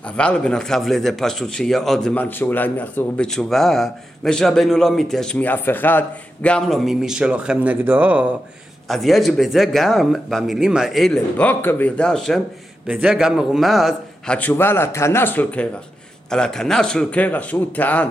אבל בנוסף לזה פשוט שיהיה עוד זמן שאולי הם יחזרו בתשובה, משה רבנו לא מתייש מאף אחד, גם לא ממי שלוחם נגדו, אז יש בזה גם, במילים האלה, בוקר וידע השם, בזה גם מרומז התשובה על הטענה של קרח. על הטענה של קרח שהוא טען,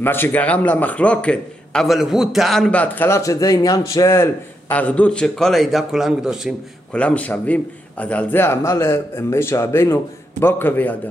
מה שגרם למחלוקת, אבל הוא טען בהתחלה שזה עניין של אחדות, שכל העדה כולם קדושים, כולם שווים, אז על זה אמר למשה רבינו בוקר וידע.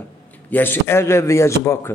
יש ערב ויש בוקר.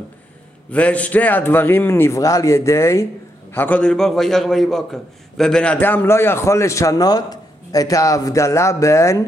ושתי הדברים נברא על ידי הקודש ברוך ויהי בוקר. ובן אדם לא יכול לשנות את ההבדלה בין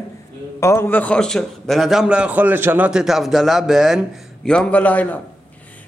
אור וחושך. בן אדם לא יכול לשנות את ההבדלה בין יום ולילה.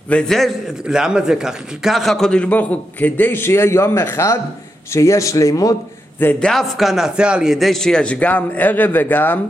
וזה, למה זה ככה? כי ככה הקדוש ברוך הוא, כדי שיהיה יום אחד שיהיה שלמות, זה דווקא נעשה על ידי שיש גם ערב וגם,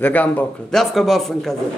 וגם בוקר. דווקא באופן כזה.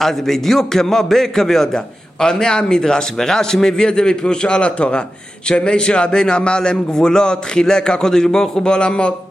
אז בדיוק כמו ברקע ויודע, אומר המדרש, ורש"י מביא את זה בפירושו על התורה, שמשה רבינו אמר להם גבולות, חילק הקדוש ברוך הוא בעולמות.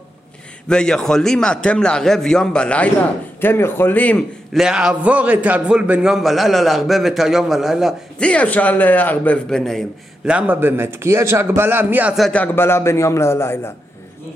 ויכולים אתם לערב יום בלילה? אתם יכולים לעבור את הגבול בין יום ולילה, לערבב את היום ולילה? זה אי אפשר לערבב ביניהם. למה באמת? כי יש הגבלה, מי עשה את ההגבלה בין יום ללילה?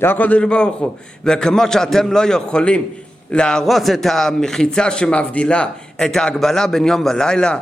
זה הקודש ברוך הוא. וכמו שאתם לא יכולים להרוס את המחיצה שמבדילה את ההגבלה בין יום ולילה,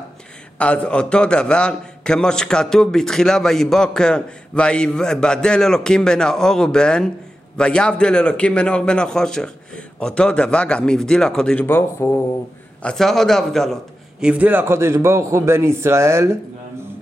אז אותו דבר כמו שכתוב בתחילה ויהי בוקר ויבדל אלוקים בין האור ובין ויבדל אלוקים בין האור ובין החושך אותו דבר גם הבדיל הקודש ברוך הוא עשה עוד הבדלות הבדיל הקודש ברוך הוא בין ישראל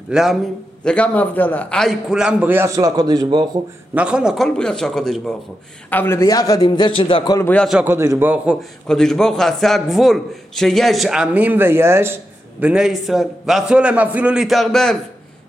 לעמים זה גם הבדלה. היי, כולם בריאה של הקודש ברוך הוא. נכון, הכל בריאה של הקודש ברוך הוא. אבל ביחד עם זה שזה הכל בריאה של הקודש ברוך הוא, הקודש ברוך הוא עשה גבול שיש עמים ויש בני ישראל. ואסור להם אפילו להתערבב.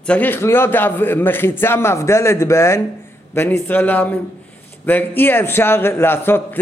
צריך להיות מחיצה מבדלת בין, בין ישראל לעמים. ואי אפשר לעשות,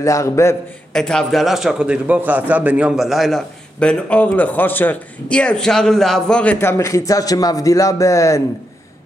לערבב את ההבדלה שהקודש ברוך הוא עשה בין יום ולילה. בין אור לחושך, אי אפשר לעבור את המחיצה שמבדילה בין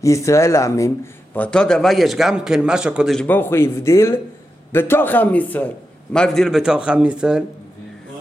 ישראל לעמים, ואותו דבר יש גם כן מה שהקדוש ברוך הוא הבדיל בתוך עם ישראל. מה הבדיל בתוך עם ישראל?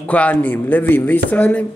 כהנים, לווים וישראלים.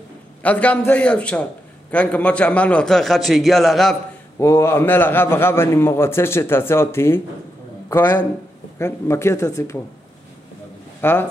אז גם זה אי אפשר. כן, כמו שאמרנו, אותו אחד שהגיע לרב, הוא אומר לרב, הרב אני רוצה שתעשה אותי כהן. כן, מכיר את הסיפור. אה?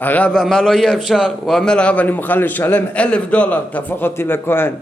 הרב אמר לו אי אפשר, הוא אומר לרב אני מוכן לשלם אלף דולר, תהפוך אותי לכהן.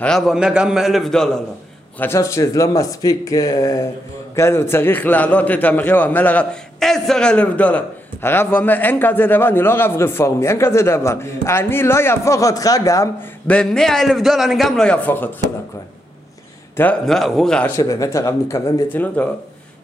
הרב אומר גם אלף דולר לא. הוא חשב שזה לא מספיק, אה, כן, הוא צריך להעלות את המחיר, הוא אומר לרב עשר אלף דולר. הרב אומר אין כזה דבר, אני לא רב רפורמי, אין כזה דבר. אני לא יהפוך אותך גם, במאה אלף דולר אני גם לא יהפוך אותך לכהן. טוב, הוא ראה שבאמת הרב מתכוון ברצינות,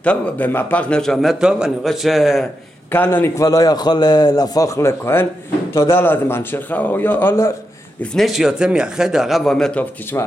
טוב, במהפך נשו אומר, טוב, אני רואה ש... כאן אני כבר לא יכול אה, להפוך לכהן, תודה על הזמן שלך, הוא הולך. לפני שיוצא מהחדר הרב אומר, טוב תשמע,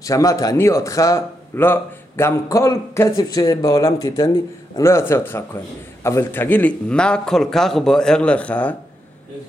שמעת, אני אותך, לא, גם כל כסף שבעולם תיתן לי, אני לא אעשה אותך כהן. אבל תגיד לי, מה כל כך בוער לך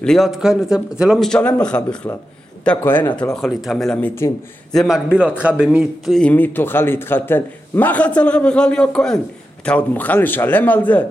להיות כהן? זה, זה לא משלם לך בכלל. אתה כהן, אתה לא יכול להתעמל למתים. זה מגביל אותך במי, עם מי תוכל להתחתן. מה חסר לך בכלל להיות כהן? אתה עוד מוכן לשלם על זה?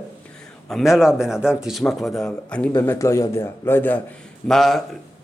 אומר לה הבן אדם, תשמע כבוד הרב, אני באמת לא יודע, לא יודע מה,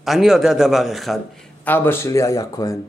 אני יודע דבר אחד, אבא שלי היה כהן,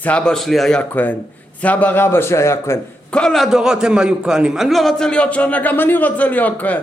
סבא שלי היה כהן, סבא רבא שלי היה כהן, כל הדורות הם היו כהנים, אני לא רוצה להיות שונה, גם אני רוצה להיות כהן.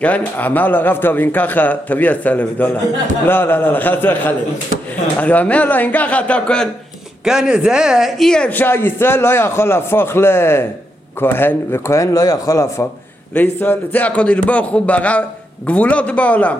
כן, אמר לו הרב טוב, אם ככה, תביא עשר אלף דולר. לא, לא, לא, חס וחלילה. אז הוא אומר לו, אם ככה אתה כהן, כן, זה אי אפשר, ישראל לא יכול להפוך לכהן, וכהן לא יכול להפוך לישראל. זה הקודש ברוך הוא ברא גבולות בעולם.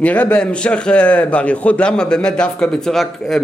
נראה בהמשך אה, באריכות למה באמת דווקא בצורה אה,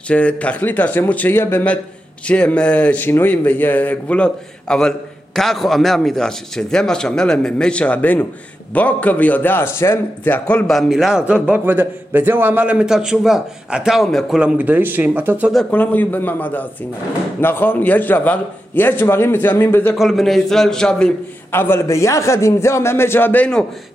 שתכלית השמות שיהיה באמת שהם אה, שינויים ויהיה גבולות אבל כך אומר המדרש, שזה מה שאומר להם משה רבנו, בוקר ויודע השם, זה הכל במילה הזאת, בוקר ויודע, וזה הוא אמר להם את התשובה. אתה אומר, כולם קדושים, אתה צודק, כולם היו במעמד הר סיני. נכון? יש דבר, יש דברים מסוימים בזה כל בני ישראל שווים. אבל ביחד עם זה אומר משה רבנו,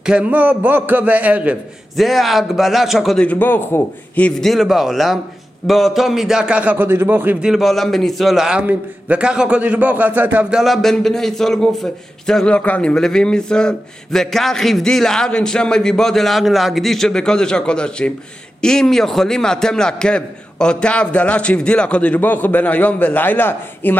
כמו בוקר וערב. זה ההגבלה שהקדוש ברוך הוא הבדיל בעולם. באותו מידה ככה הקדוש ברוך הבדיל בעולם בין ישראל לעמים וככה הקדוש ברוך עשה את ההבדלה בין בני ישראל גופה שצריך להיות כהנים ולווים ישראל וכך הבדיל הארן שם ויבוד אל הארן להקדיש בקודש הקודשים. אם יכולים אתם לעכב אותה הבדלה שהבדיל הקדוש ברוך הוא בין היום ולילה אם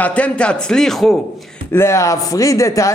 אתם תצליחו להפריד את ה...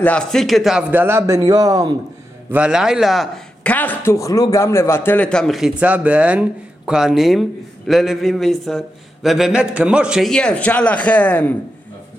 להפסיק את ההבדלה בין יום ולילה כך תוכלו גם לבטל את המחיצה בין כהנים ללווים וישראל. ובאמת, כמו שאי אפשר לכם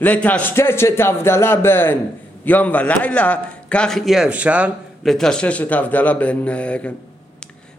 לטשטש את ההבדלה בין יום ולילה, כך אי אפשר לטשטש את ההבדלה בין... אה, כן.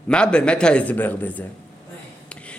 מה באמת ההסבר בזה?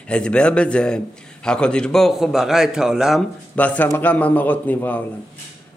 ההסבר בזה, הקדוש ברוך הוא ברא את העולם, בעשרה מאמרות נברא העולם.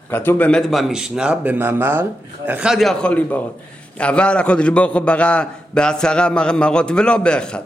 כתוב באמת במשנה, במאמר, אחד יכול להיברות. אבל הקדוש ברוך הוא ברא בעשרה מאמרות ולא באחד.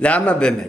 למה באמת?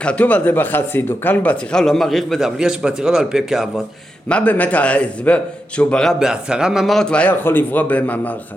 כתוב על זה בחסידו, כאן בשיחה הוא לא מעריך בזה, אבל יש בשיחות על פרקי אבות. מה באמת ההסבר שהוא ברא בעשרה מאמרות והיה יכול לברוא במאמר אחד?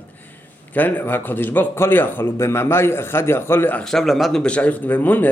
כן, והקדוש ברוך כל יכול, הוא במאמר אחד יכול, עכשיו למדנו בשייכות ומונה,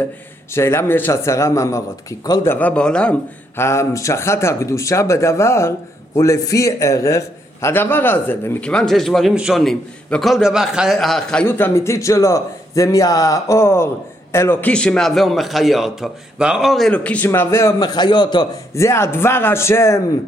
שלמה יש עשרה מאמרות? כי כל דבר בעולם, המשכת הקדושה בדבר הוא לפי ערך הדבר הזה, ומכיוון שיש דברים שונים, וכל דבר החיות האמיתית שלו זה מהאור אלוקי שמהווה ומחיה אותו, והאור אלוקי שמהווה ומחיה אותו זה הדבר השם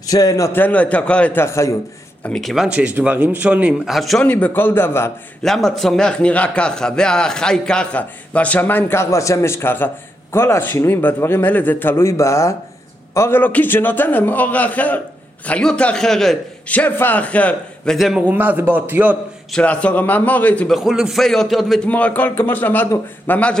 שנותן לו את הכל את החיות. מכיוון שיש דברים שונים, השוני בכל דבר, למה צומח נראה ככה, והחי ככה, והשמיים ככה והשמש ככה, כל השינויים בדברים האלה זה תלוי באור אלוקי שנותן להם אור אחר, חיות אחרת, שפע אחר, וזה מרומז באותיות של העשור המאמורית ובחילופי אותיות ותמור הכל כמו שלמדנו ממש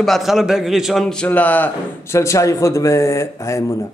בהתחלה בפרק ראשון של, ה... של שייכות והאמונה.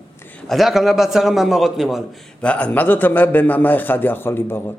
אז זה הכוונה בעשר המאמרות נראה לי. אז מה זאת אומרת במאמר אחד יכול להיברות?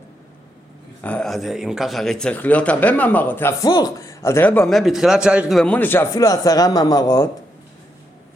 אז אם ככה הרי צריך להיות הרבה מאמרות, הפוך. אז הרב אומר בתחילת שייכות ואמונה שאפילו עשרה מאמרות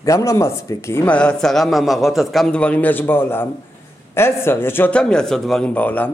גם לא מספיק, כי אם עשרה מאמרות אז כמה דברים יש בעולם? עשר, יש יותר מעשר דברים בעולם.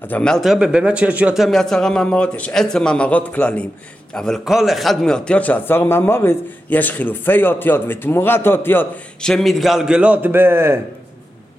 אז אומרת רבי באמת שיש יותר מעשרה מאמרות, יש עשר מאמרות כללים, אבל כל אחד מאותיות של עשר מאמורת יש חילופי אותיות ותמורת אותיות שמתגלגלות ב...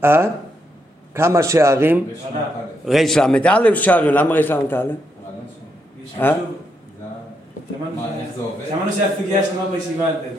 אה? כמה שערים? רל"א שערים, למה רל"א? אה? שמענו שהסוגיה שלנו בישיבה על זה.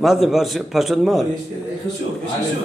מה זה פשוט מאוד?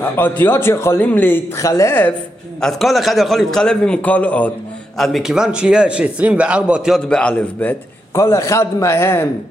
אה, אותיות שיכולים להתחלף, אז כל אחד יכול להתחלף עם כל אות. אז מכיוון שיש 24 אותיות באלף בית, כל אחד מהם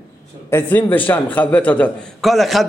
22 כ"ב אותיות, כל אחד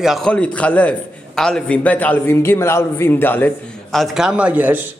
יכול להתחלף א' עם ב', א' עם ג', א' עם ד', אז כמה יש?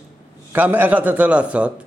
כמה, איך אתה צריך לעשות?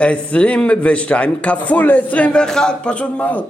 22 כפול 21, פשוט מאוד.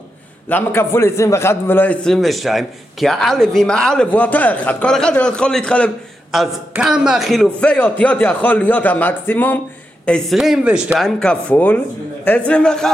למה כפול 21 ולא 22? כי האלף עם האלף הוא אותו אחד, כל אחד יכול להתחלף. אז כמה חילופי אותיות יכול להיות המקסימום? 22 כפול 21.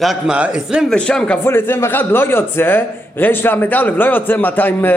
רק מה, 22 כפול 21 לא יוצא רל"א, לא יוצא 200... אה,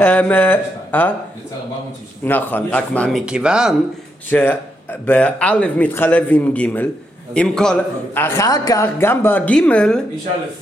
אה, אה? יוצא 460. נכון, רק מה, מכיוון שבאלף מתחלף עם גימל, עם כל, אחר כך גם בגימל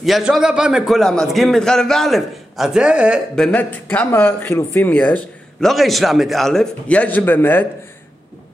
יש עוד פעם מכולם, אז גימל מתחלף באלף, אז זה באמת כמה חילופים יש, לא רל"א, יש באמת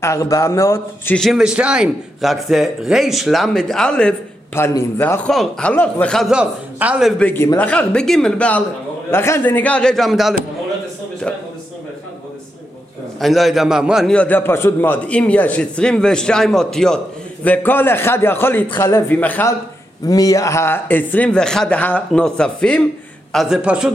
462, רק זה רל"א פנים ואחור, הלוך וחזור, א' בג', אחר בג' באלף, לכן זה נקרא רל"א. אמור להיות 22 עוד 21 ועוד 20 אני לא יודע מה, אני יודע פשוט מאוד, אם יש 22 אותיות וכל אחד יכול להתחלף עם אחד מה-21 הנוספים, אז זה פשוט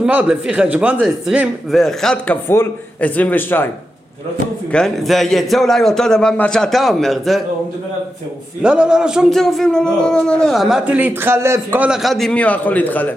מאוד, לפי חשבון זה 21 כפול 22. כן? זה יצא אולי אותו דבר ממה שאתה אומר. לא, הוא מדבר על צירופים. לא, לא, לא, שום צירופים, לא, לא, לא, לא, לא, אמרתי להתחלף, כל אחד עם מי הוא יכול להתחלף.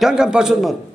כן, כן, פשוט מאוד.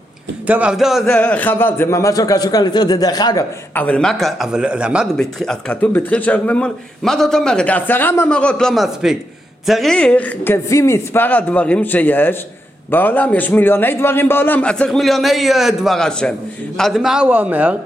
טוב, אבל זה חבל, זה ממש לא קשור כאן לתראה, זה דרך אגב. אבל מה, אבל למדנו, כתוב בתחיל של הרממון, מה זאת אומרת? עשרה מאמרות לא מספיק. צריך, כפי מספר הדברים שיש, בעולם, יש מיליוני דברים בעולם, אז צריך מיליוני uh, דבר השם. אז מה הוא אומר?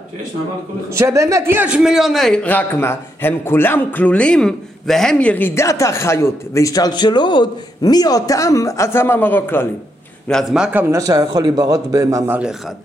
שבאמת יש מיליוני, רק מה? הם כולם כלולים והם ירידת החיות והשתלשלות מאותם עשה מאמרות כללים. אז מה הכוונה שהיה יכול להיברות במאמר אחד?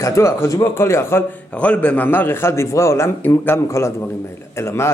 כתוב, הקדוש ברוך הוא יכול, יכול במאמר אחד לברוא עולם עם, גם עם כל הדברים האלה. אלא מה,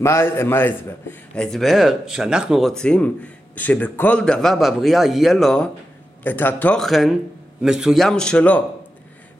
מה, מה ההסבר? ההסבר שאנחנו רוצים שבכל דבר בבריאה יהיה לו את התוכן מסוים שלו.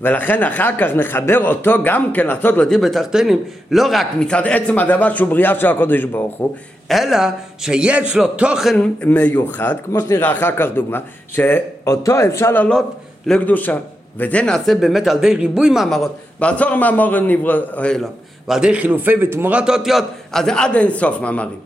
ולכן אחר כך נחבר אותו גם כן לעשות לו דיר בתחתינים לא רק מצד עצם הדבר שהוא בריאה של הקודש ברוך הוא אלא שיש לו תוכן מיוחד כמו שנראה אחר כך דוגמה שאותו אפשר להעלות לקדושה. וזה נעשה באמת על ידי ריבוי מאמרות. בעשור מאמרים נברא העולם. ועל ידי חילופי ותמורת אותיות אז עד אין סוף מאמרים.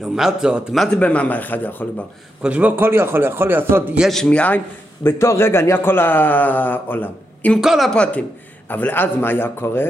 לעומת זאת, מה זה במאמר אחד יכול לבר? קדוש ברוך כל יכול, יכול לעשות יש מאין, בתור רגע נהיה כל העולם, עם כל הפרטים. אבל אז מה היה קורה?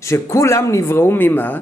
שכולם נבראו ממה?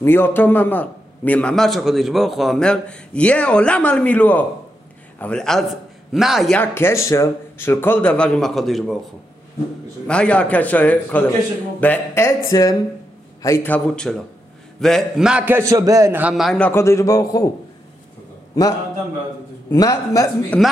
מאותו מאמר. ממאמר שהקדוש ברוך הוא אומר, יהיה עולם על מילואו. אבל אז, מה היה הקשר של כל דבר עם הקדוש ברוך הוא? מה היה הקשר? בעצם ההתהוות שלו. ומה הקשר בין המים לקודש ברוך הוא? מה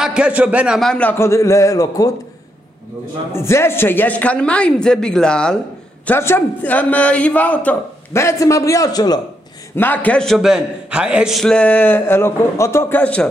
הקשר בין המים לאלוקות? זה שיש כאן מים זה בגלל שהשם היווה אותו, בעצם הבריאה שלו. מה הקשר בין האש לאלוקות? אותו קשר.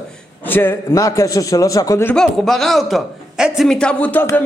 שמה הקשר שלו? שהקדוש ברוך הוא ברא אותו. עצם התערבותו זה...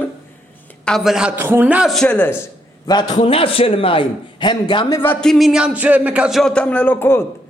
אבל התכונה של אש והתכונה של מים הם גם מבטאים עניין שמקשר אותם לאלוקות.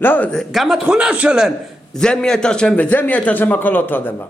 לא, גם התכונה שלהם זה מי את השם וזה מי את השם הכל אותו דבר.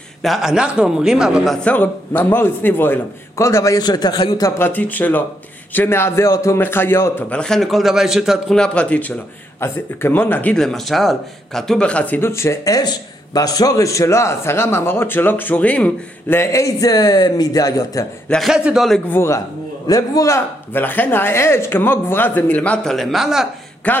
אנחנו אומרים אבל בסור מוריס נברו אלם כל דבר יש לו את החיות הפרטית שלו שמהווה אותו, מחיה אותו, ולכן לכל דבר יש את התכונה הפרטית שלו. אז כמו נגיד למשל, כתוב בחסידות שאש בשורש שלו, עשרה מאמרות שלו קשורים לאיזה מידה יותר? לחסד או לגבורה? גבורה. לגבורה. ולכן האש, כמו גבורה זה מלמטה למעלה, כך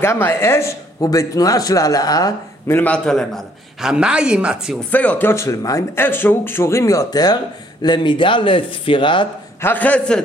גם האש הוא בתנועה של העלאה מלמטה למעלה. המים, הצירופי אותיות של מים, איכשהו קשורים יותר למידה לספירת החסד.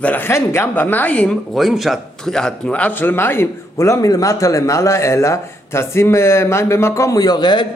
ולכן גם במים רואים שהתנועה של מים הוא לא מלמטה למעלה אלא תשים אה, מים במקום הוא יורד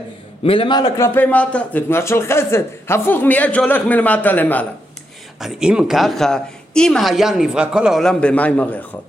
מלמעלה כלפי מטה, זה תנועה של חסד, הפוך מאש שהולך מלמטה למעלה. אז אם ככה, אם היה נברא כל העולם במים הריחות,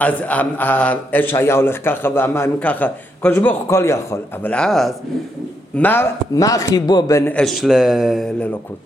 אז האש היה הולך ככה והמים ככה, קדוש ברוך הוא כל יכול, אבל אז מה, מה החיבור בין אש לאלוקות?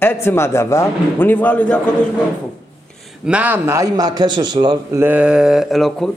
עצם הדבר הוא נברא על ידי הקדוש ברוך הוא. מה המים, מה הקשר שלו לאלוקות?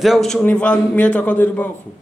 זהו שהוא נברא מאת הקודש ברוך הוא.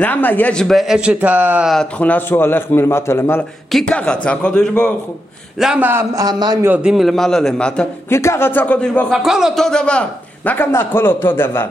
למה יש באש את התכונה שהוא הולך מלמטה למעלה? כי כך רצה הקודש ברוך הוא. למה המים יורדים מלמעלה למטה? כי כך רצה הקודש ברוך הוא. הכל אותו דבר. מה כמובן הכל אותו דבר?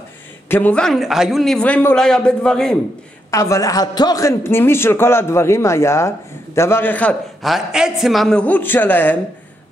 כמובן, היו נבראים אולי הרבה דברים, אבל התוכן פנימי של כל הדברים היה דבר אחד. העצם, המהות שלהם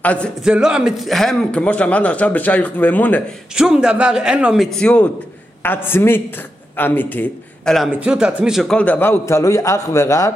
אז זה לא המצ... הם, כמו שאמרנו עכשיו בשייך ואמונה, שום דבר אין לו מציאות עצמית אמיתית, אלא המציאות העצמית של כל דבר הוא תלוי אך ורק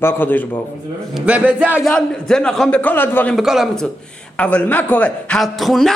בקודש ברוך הוא. ובזה היה, זה נכון בכל הדברים, בכל המציאות. אבל מה קורה? התכונה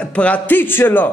הפרטית שלו,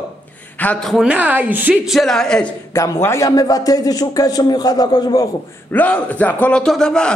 התכונה האישית של האש, גם הוא היה מבטא איזשהו קשר מיוחד לקודש ברוך הוא. לא, זה הכל אותו דבר.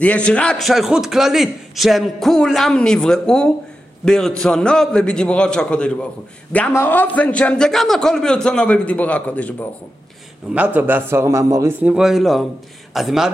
יש רק שייכות כללית, שהם כולם נבראו ברצונו ובדיבורו של הקודש ברוך הוא. גם האופן שם זה גם הכל ברצונו ובדיבורו הקודש ברוך הוא. לעומת זאת בעשור מהמוריס נברוא אלוהים. אז מה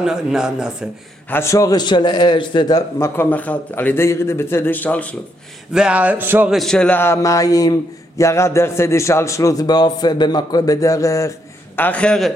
נעשה? השורש של האש זה מקום אחד, על ידי ירידה בצדי שלשלוס. והשורש של המים ירד דרך צדי שלשלוס באופן, במקום, בדרך אחרת.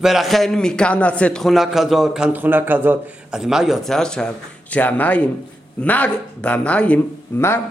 ולכן מכאן נעשה תכונה כזאת, כאן תכונה כזאת. אז מה יוצא עכשיו? שהמים מה במים, מה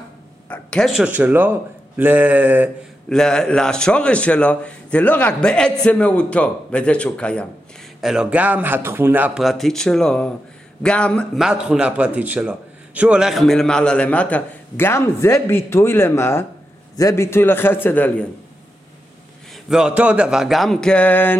הקשר שלו ל, לשורש שלו, זה לא רק בעצם מהותו, בזה שהוא קיים, אלא גם התכונה הפרטית שלו, גם מה התכונה הפרטית שלו, שהוא הולך מלמעלה למטה, גם זה ביטוי למה? זה ביטוי לחסד עליין. ואותו דבר גם כן,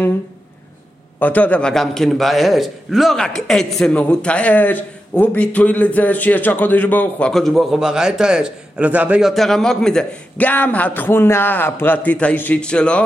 אותו דבר גם כן באש, לא רק עצם מהות האש, הוא ביטוי לזה שיש הקודש ברוך הוא, הקודש ברוך הוא ברא את האש, אלא זה הרבה יותר עמוק מזה. גם התכונה הפרטית האישית שלו,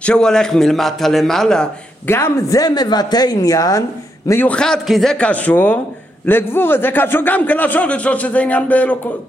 שהוא הולך מלמטה למעלה, גם זה מבטא עניין מיוחד, כי זה קשור לגבור, זה קשור גם כן לשורש שלו שזה עניין באלוקות.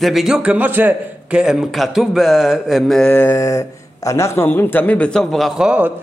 זה בדיוק כמו שכתוב, ב, הם, אה, אנחנו אומרים תמיד בסוף ברכות,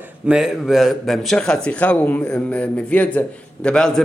בהמשך השיחה הוא מביא את זה, מדבר על זה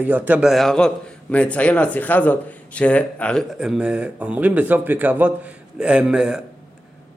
יותר בהערות, מציין השיחה הזאת, שהם אומרים בסוף פרקי אבות,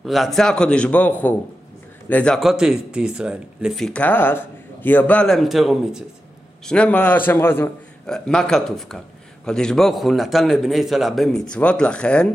רצה הקדוש ברוך הוא לזעקות את ישראל, לפיכך ירבה להם מצווה. שני מה שהם רוצים, מה כתוב כאן? הקדוש ברוך הוא נתן לבני ישראל הרבה מצוות, לכן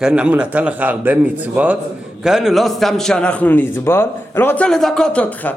כן, למה הוא נתן לך הרבה מצוות? כן, לא סתם שאנחנו נסבול, אלא רוצה לדכות אותך.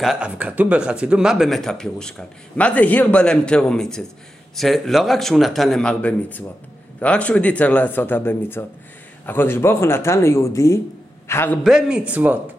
אבל כתוב בחסידות, מה באמת הפירוש כאן? מה זה הירבה להם תרומיצס? שלא רק שהוא נתן להם הרבה מצוות, לא רק שיהודי צריך לעשות הרבה מצוות, הקדוש ברוך הוא נתן ליהודי הרבה מצוות.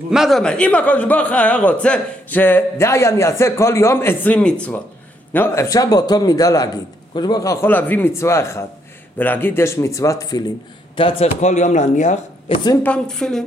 מה זאת אומרת? אם הקדוש ברוך הוא היה רוצה שדיין יעשה כל יום עשרים מצוות, לא, אפשר באותו מידה להגיד, הקדוש ברוך הוא יכול להביא מצווה אחת ולהגיד יש מצוות תפילין, אתה צריך כל יום להניח עשרים פעם תפילין.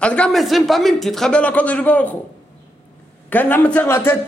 אז גם עשרים פעמים תתחבר לקודש ברוך הוא. כן, למה צריך לתת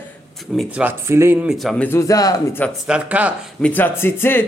מצוות תפילין, מצוות מזוזה, מצוות צדקה, מצוות ציצית,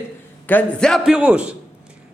כן? זה הפירוש.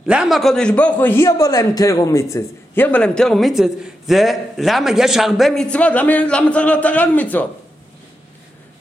למה הקדוש ברוך הוא היר בו להם תירו מיצס? היר בו להם תירו מיצס זה למה יש הרבה מצוות, למה, למה צריך להיות תרי"ג מצוות?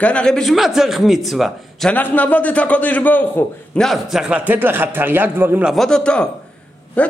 כן, הרי בשביל מה צריך מצווה? שאנחנו נעבוד את הקודש ברוך הוא. נו, צריך לתת לך תרי"ג דברים לעבוד אותו?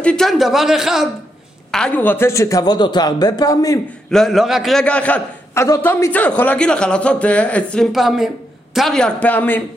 תיתן דבר אחד. אה, הוא רוצה שתעבוד אותו הרבה פעמים? לא, לא רק רגע אחד. אז אותו מצווה יכול להגיד לך לעשות אה, עשרים פעמים, תרי"ג פעמים.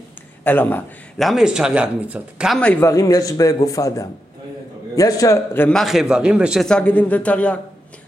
אלא מה? למה יש תרי"ג מצוות? כמה איברים יש בגוף האדם? יש רמ"ח איברים גידים זה תרי"ג.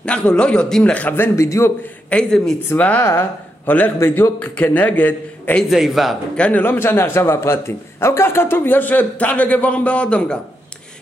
אנחנו לא יודעים לכוון בדיוק איזה מצווה הולך בדיוק כנגד איזה איבר, כן? לא משנה עכשיו הפרטים. אבל כך כתוב, יש תרי"ג איברים באודם גם.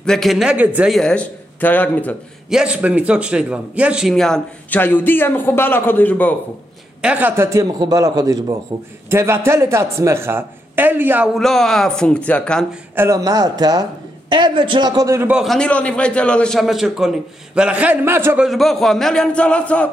וכנגד זה יש תרי"ג מצוות. יש במצוות שתי דברים. יש עניין שהיהודי יהיה מחובר לקודש ברוך הוא. איך אתה תהיה מחובר לקודש ברוך הוא? תבטל את עצמך. אליה הוא לא הפונקציה כאן, אלא מה אתה? עבד של הקודש ברוך אני לא נבראתי אלא לשמש של קונים. ולכן מה שהקודש ברוך הוא אומר לי אני צריך לעשות.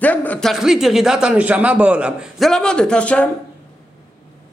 זה תכלית ירידת הנשמה בעולם, זה לעבוד את השם.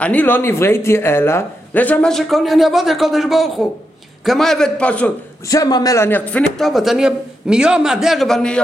אני לא נבראתי אלא לשמש קונים, אני אעבוד את הקודש ברוך הוא. כמו עבד פשוט. שם אומר להניח תפילין טוב, אז אני מיום עד ערב אני...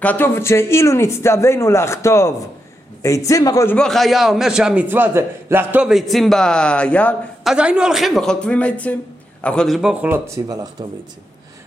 כתוב שאילו נצטווינו לכתוב עצים, הקדוש ברוך היה אומר שהמצווה זה לכתוב עצים ביער, אז היינו הולכים וכותבים עצים. הקדוש ברוך הוא לא ציווה לכתוב עצים.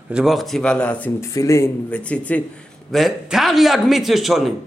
הקדוש ברוך ציווה לשים תפילין וציצית ותרי"ג מצווה שונים.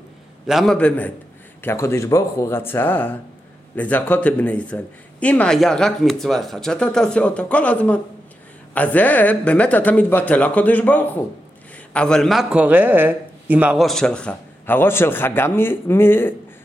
למה באמת? כי הקדוש ברוך הוא רצה לזכות את בני ישראל. אם היה רק מצווה אחת, שאתה תעשה אותה כל הזמן, אז זה באמת אתה מתבטל לקדוש ברוך הוא. אבל מה קורה עם הראש שלך? הראש שלך גם מ... מ...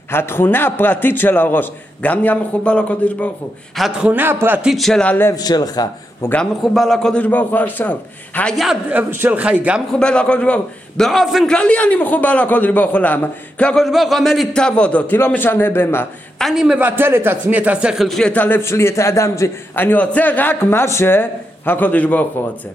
התכונה הפרטית של הראש גם נהיה מחובר לקודש ברוך הוא. התכונה הפרטית של הלב שלך הוא גם מחובר לקודש ברוך הוא עכשיו. היד שלך היא גם מחובר לקודש ברוך הוא. באופן כללי אני מחובר לקודש ברוך הוא. למה? כי הקודש ברוך הוא אומר לי תעבוד אותי, לא משנה במה. אני מבטל את עצמי, את השכל שלי, את הלב שלי, את האדם שלי. אני רוצה רק מה שהקודש ברוך הוא רוצה.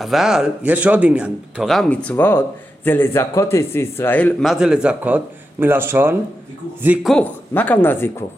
אבל יש עוד עניין, תורה ומצוות זה לזכות את ישראל, מה זה לזכות? מלשון זיכוך. מה הכוונה זיכוך?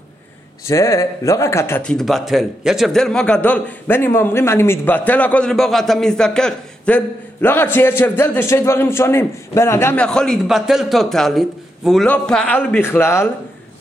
שלא רק אתה תתבטל, יש הבדל מאוד גדול בין אם אומרים אני מתבטל לקודש ברוך הוא אתה מזדכך, זה לא רק שיש הבדל זה שני דברים שונים, בן אדם יכול להתבטל טוטאלית והוא לא פעל בכלל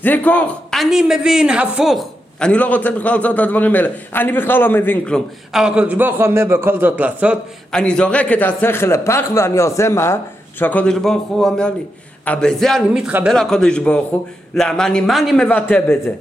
זיכוך, אני מבין הפוך, אני לא רוצה בכלל לעשות את הדברים האלה, אני בכלל לא מבין כלום, אבל הקודש ברוך הוא אומר בכל זאת לעשות, אני זורק את השכל לפח ואני עושה מה? שהקודש ברוך הוא אומר לי אבל בזה אני מתחבר לקודש ברוך הוא, למה אני, מה אני מבטא בזה?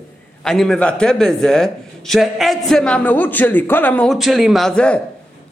אני מבטא בזה שעצם המהות שלי, כל המהות שלי, מה זה?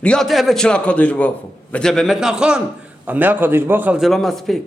להיות עבד של הקודש ברוך הוא. וזה באמת נכון. אומר הקודש ברוך הוא, זה לא מספיק.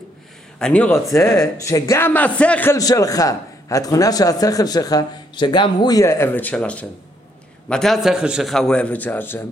אני רוצה שגם השכל שלך, התכונה של השכל שלך, שגם הוא יהיה עבד של השם. מתי השכל שלך הוא עבד של השם?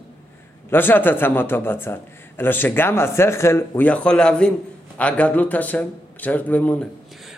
לא שאתה שם אותו בצד, אלא שגם השכל הוא יכול להבין הגדלות השם. שייכת באמונה.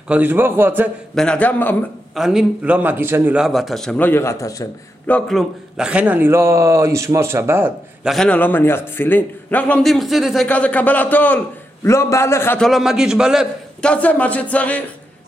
קודש ברוך הוא רוצה, בן אדם, אני לא מרגיש, אני לא אהבת השם, לא יראת השם, לא כלום. לכן אני לא אשמור שבת, לכן אני לא מניח תפילין. אנחנו לומדים חסידס, העיקר זה קבלת עול. לא בא לך, אתה לא מרגיש בלב, תעשה מה שצריך.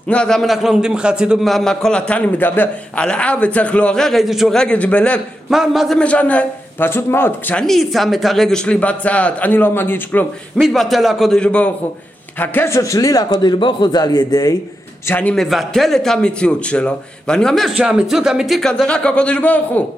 נו, אז למה אנחנו לומדים חסידות, מה, מה כל התני מדבר על האב וצריך לעורר איזשהו רגש בלב, מה, מה זה משנה? פשוט מאוד, כשאני שם את הרגש שלי בצד, אני לא מרגיש כלום, מתבטל הקודש ברוך הוא. הקשר שלי לקודש ברוך הוא זה על ידי שאני מבטל את המציאות שלו ואני אומר שהמציאות האמיתית כאן זה רק הקודש ברוך הוא.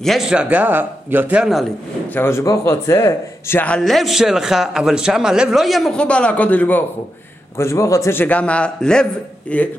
יש דרגה יותר נעלית שהקודש ברוך הוא רוצה שהלב שלך אבל שם הלב לא יהיה מחובר לקודש ברוך הוא. הקודש ברוך רוצה שגם הלב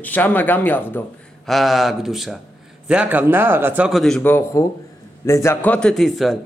שם גם יחדור הקדושה. זה הכוונה רצה הקודש ברוך הוא לזכות את ישראל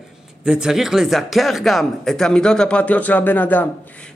זה צריך לזכך גם את המידות הפרטיות של הבן אדם.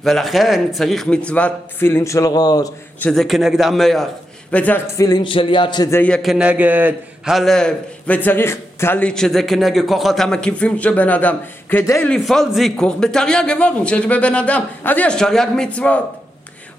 ולכן צריך מצוות תפילין של ראש שזה כנגד המח וצריך תפילין של יד שזה יהיה כנגד הלב וצריך טלית שזה כנגד כוחות המקיפים של בן אדם. כדי לפעול זיכוך בתרי"ג איבורים שיש בבן אדם אז יש תרי"ג מצוות.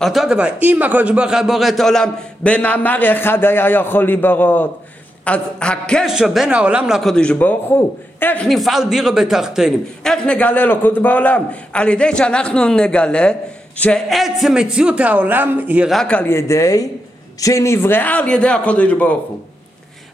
אותו דבר אם הקדוש ברוך הוא בורא את העולם במאמר אחד היה יכול להיברות אז הקשר בין העולם לקדוש ברוך הוא, איך נפעל דירו בתחתינים, איך נגלה אלוקות בעולם? על ידי שאנחנו נגלה שעצם מציאות העולם היא רק על ידי שנבראה על ידי הקדוש ברוך הוא.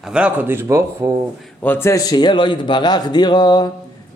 אבל הקדוש ברוך הוא רוצה שיהיה לו יתברך דירו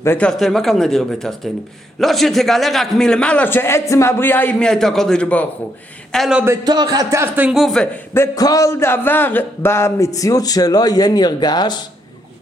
בתחתינו, מה כמובן דירו בתחתינו? לא שתגלה רק מלמעלה שעצם הבריאה היא מאת הקדוש ברוך הוא, אלא בתוך התחתן גופה, בכל דבר במציאות שלו יהיה נרגש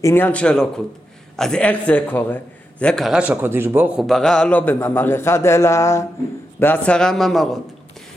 עניין של אלוקות. אז איך זה קורה? זה קרה שהקדוש ברוך הוא ברא לו במאמר אחד אלא בעשרה מאמרות.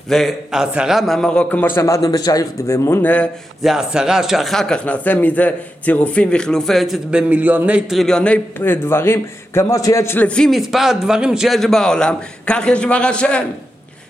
ועשרה מאמרות כמו שאמרנו בשייך ואמונה זה עשרה שאחר כך נעשה מזה צירופים וחילופי עצת במיליוני טריליוני דברים כמו שיש לפי מספר הדברים שיש בעולם כך יש דבר השם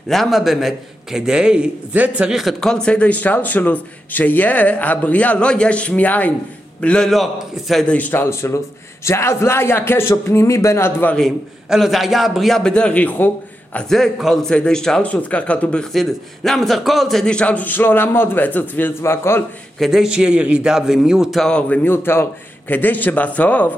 למה באמת? כדי, זה צריך את כל סדר השתלשלוס שיהיה הבריאה לא יש מאין ללא סדר השתלשלוס שאז לא היה קשר פנימי בין הדברים אלא זה היה הבריאה בדרך ריחוק אז זה כל צדי שלשוס, כך כתוב בחסידס. למה צריך כל צדי שלשוס של עולמות ועשר צבירס והכל? כדי שיהיה ירידה ומי הוא טהור ומי הוא טהור, כדי שבסוף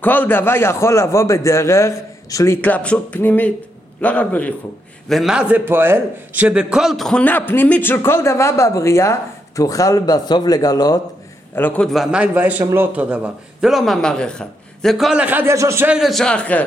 כל דבר יכול לבוא בדרך של התלבשות פנימית, לא רק בריחוק. ומה זה פועל? שבכל תכונה פנימית של כל דבר בבריאה תוכל בסוף לגלות אלוקות והמים והאש הם לא אותו דבר. זה לא מאמר אחד. זה כל אחד יש לו שרש אחר.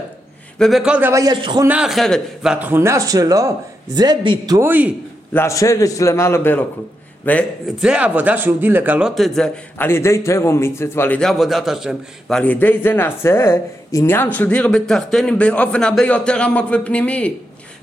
ובכל דבר יש תכונה אחרת, והתכונה שלו זה ביטוי לשרש למעלה באלוקות. וזה עבודה של יהודי לגלות את זה על ידי תירו מצווה ועל ידי עבודת השם ועל ידי זה נעשה עניין של דיר בתחתנים באופן הרבה יותר עמוק ופנימי.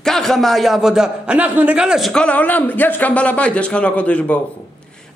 ככה מה היה עבודה אנחנו נגלה שכל העולם יש כאן בעל הבית יש כאן הקודש ברוך הוא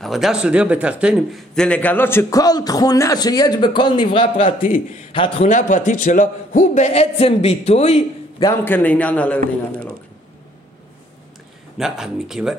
העבודה של דיר בתחתינים זה לגלות שכל תכונה שיש בכל נברא פרטי, התכונה הפרטית שלו, הוא בעצם ביטוי גם כן לעניין הלב ולעניין אלוקים.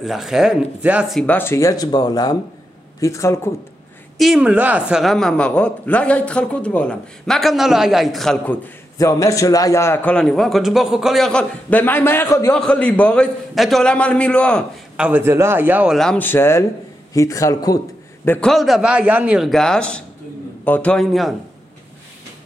לכן, זה הסיבה שיש בעולם התחלקות. אם לא עשרה מאמרות, לא היה התחלקות בעולם. מה הכוונה לא היה התחלקות? זה אומר שלא היה כל הנברא, הקדוש ברוך הוא כל יכול, במים היחוד יכול ליבורת את העולם על מילואו. אבל זה לא היה עולם של התחלקות. בכל דבר היה נרגש אותו עניין.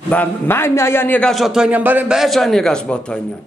במים היה נרגש אותו עניין, באש היה נרגש באותו עניין.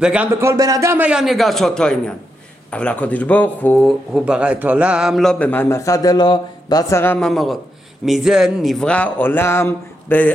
וגם בכל בן אדם היה נרגש אותו עניין. אבל הקדוש ברוך הוא, הוא ברא את העולם לא במים אחד אלא בעשרה מאמרות. מזה נברא עולם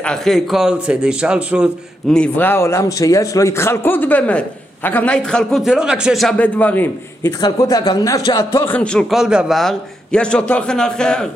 אחרי כל צדי שלשוס, נברא עולם שיש לו התחלקות באמת. הכוונה התחלקות זה לא רק שיש הרבה דברים, התחלקות הכוונה שהתוכן של כל דבר יש לו תוכן אחר.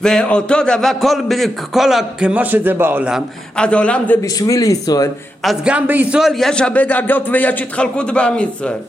ואותו דבר, כל, כל, כמו שזה בעולם, אז העולם זה בשביל ישראל, אז גם בישראל יש הרבה דרגות ויש התחלקות בעם ישראל.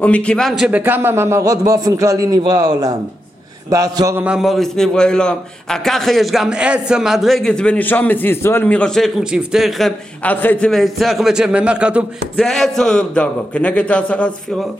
ומכיוון שבכמה מאמרות באופן כללי נברא העולם, בעשור הממוריס נברו אלוהים. ככה יש גם עשר מדרגת בנשומת ישראל מראשיכם שבטיכם עד חצי ועצרך ושבמך כתוב זה עשר דרגות כנגד עשרה ספירות.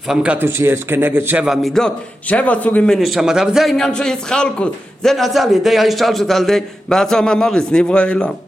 לפעמים כתוב שיש כנגד שבע מידות, שבע סוגים מנשמות, אבל זה העניין של ישחלקוס, זה נעשה על ידי ההשתלשלות, על ידי בעשור ממוריס נברא אלוהים.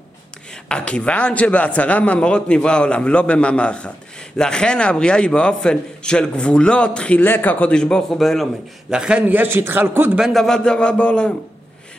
הכיוון שבעשרה מאמרות נברא העולם ולא במאמר אחד. לכן הבריאה היא באופן של גבולות חילק הקדוש ברוך הוא באלומי לכן יש התחלקות בין דבר לדבר בעולם.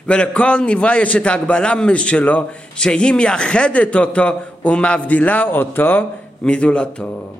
ולכל נברא יש את ההגבלה שלו שהיא מייחדת אותו ומבדילה אותו מזולתו.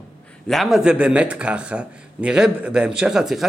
למה זה באמת ככה? נראה בהמשך השיחה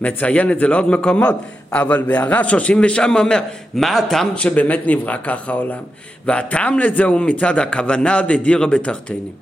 מציין את זה לעוד מקומות, אבל בהערה 37 אומר, מה הטעם שבאמת נברא ככה העולם? והטעם לזה הוא מצד הכוונה דדירו בתחתינים.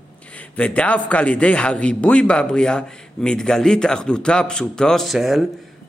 ודווקא על ידי הריבוי בבריאה מתגלית אחדותו הפשוטו של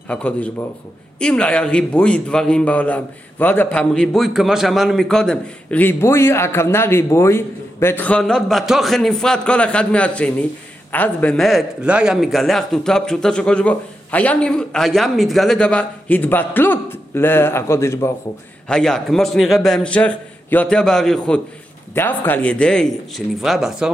הקודש ברוך הוא. אם לא היה ריבוי דברים בעולם, ועוד פעם ריבוי כמו שאמרנו מקודם, ריבוי, הכוונה ריבוי בתכונות, בתוכן נפרד כל אחד מהשני, אז באמת לא היה מגלה אחדותו הפשוטה של הקודש ברוך הוא, היה, היה מתגלה דבר, התבטלות לקודש ברוך הוא, היה, כמו שנראה בהמשך יותר באריכות. דווקא על ידי שנברא בעשור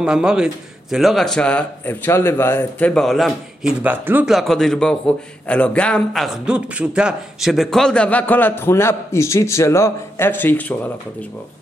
ממורית, זה לא רק שאפשר לבטא בעולם התבטלות לקודש ברוך הוא, אלא גם אחדות פשוטה, שבכל דבר, כל התכונה האישית שלו, איך שהיא קשורה לקודש ברוך הוא.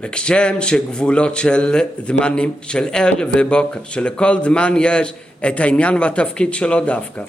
וכשם שגבולות של זמנים, של ערב ובוקר, שלכל זמן יש את העניין והתפקיד שלו דווקא.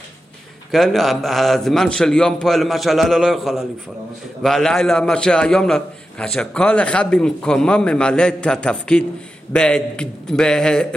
כן, הזמן של יום פועל מה שהלילה לא יכולה לפעול, והלילה מה שהיום לא, כאשר כל אחד במקומו ממלא את התפקיד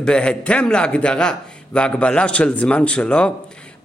בהתאם להגדרה והגבלה של זמן שלו,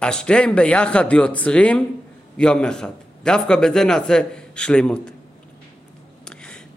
השתיהם ביחד יוצרים יום אחד. דווקא בזה נעשה שלמות.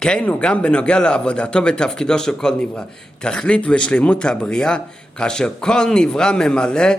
כן הוא גם בנוגע לעבודתו ותפקידו של כל נברא. תכלית ושלמות הבריאה, כאשר כל נברא ממלא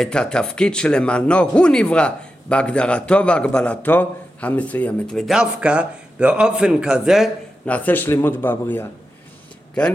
את התפקיד שלמענו הוא נברא בהגדרתו והגבלתו המסוימת. ודווקא באופן כזה נעשה שלמות בבריאה. כן?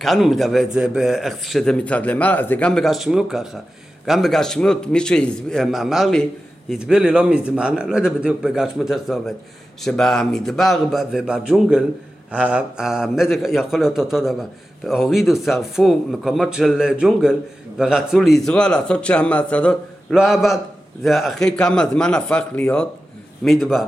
כאן הוא מדבר את זה, איך שזה מצד למעלה, זה גם בגשמיות ככה. גם בגשמיות, מישהו אמר לי, הסביר לי לא מזמן, אני לא יודע בדיוק בגשמיות איך זה עובד, שבמדבר ובג'ונגל המזג יכול להיות אותו דבר. הורידו, שרפו מקומות של ג'ונגל ורצו לזרוע, לעשות שם שדות, לא עבד. זה אחרי כמה זמן הפך להיות מדבר.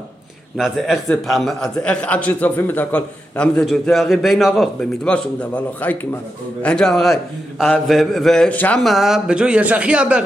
אז איך זה פעם, אז איך עד שצופים את הכל, למה זה ג'ונגל? זה הרי בין ארוך, במדבר שום דבר לא חי כמעט, אין שם חי. אה, ושם בג'ונגל יש הכי הרבה,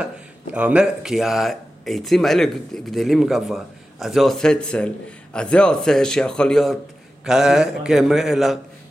הוא אומר, כי העצים האלה גדלים גבוה, אז זה עושה צל, אז זה עושה שיכול להיות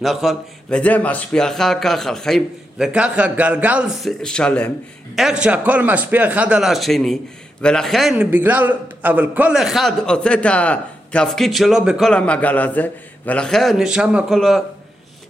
נכון, וזה משפיע אחר כך על חיים, וככה גלגל שלם, איך שהכל משפיע אחד על השני, ולכן בגלל, אבל כל אחד עושה את התפקיד שלו בכל המעגל הזה, ולכן שם הכל...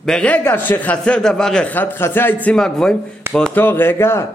ברגע שחסר דבר אחד, חסר העצים הגבוהים, באותו רגע,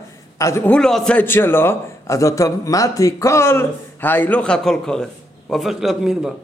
אז הוא לא עושה את שלו, אז אוטומטי כל ההילוך הכל קורס, הוא הופך להיות מדבר.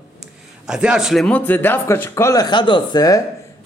אז זה השלמות זה דווקא שכל אחד עושה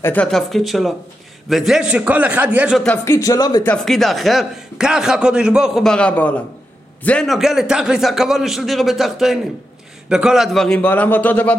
את התפקיד שלו. וזה שכל אחד יש לו תפקיד שלו ותפקיד אחר, ככה הקדוש ברוך הוא ברא בעולם. זה נוגע לתכלס הכבוד של דירה בתחתינים. בכל הדברים בעולם אותו דבר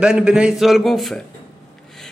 בין בני ישראל גופה.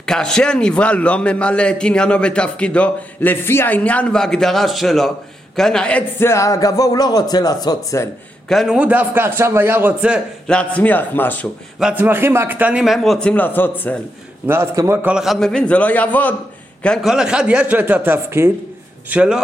כאשר נברא לא ממלא את עניינו ותפקידו לפי העניין וההגדרה שלו, כן, העץ הגבוה הוא לא רוצה לעשות צל, כן, הוא דווקא עכשיו היה רוצה להצמיח משהו, והצמחים הקטנים הם רוצים לעשות צל, ואז כמו כל אחד מבין זה לא יעבוד, כן, כל אחד יש לו את התפקיד שלו,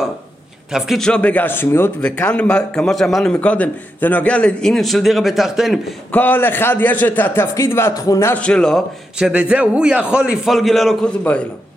תפקיד שלו בגשמיות, וכאן כמו שאמרנו מקודם, זה נוגע לעניין של דירה בתחתינו, כל אחד יש את התפקיד והתכונה שלו, שבזה הוא יכול לפעול גיל אלוקות באילון.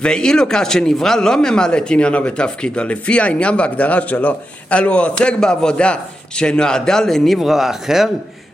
ואילו כאשר נברא לא ממלא את עניינו ותפקידו לפי העניין וההגדרה שלו, אלא הוא עוסק בעבודה שנועדה לנברא אחר,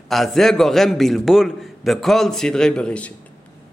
אז זה גורם בלבול בכל סדרי בראשית.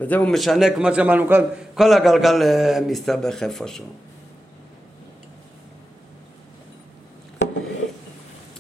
וזה הוא משנה, כמו שאמרנו קודם, כל הגלגל אה, מסתבך איפשהו.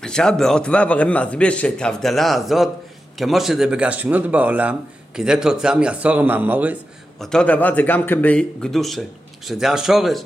עכשיו באות ו' הרי מסביר שאת ההבדלה הזאת, כמו שזה בגשמיות בעולם, כי זה תוצאה מעשור הממוריס, אותו דבר זה גם כן בקדושה, שזה השורש.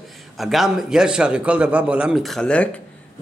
גם יש הרי כל דבר בעולם מתחלק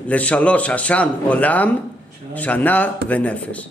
לשלוש, עשן, עולם, שנה ונפש.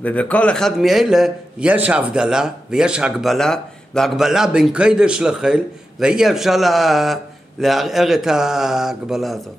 ובכל אחד מאלה יש הבדלה ויש הגבלה, והגבלה בין קדש לחיל, ואי אפשר לה, לערער את ההגבלה הזאת.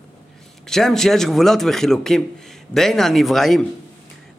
כשם שיש גבולות וחילוקים בין הנבראים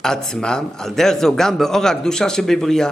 עצמם, על דרך זו גם באור הקדושה שבבריאה.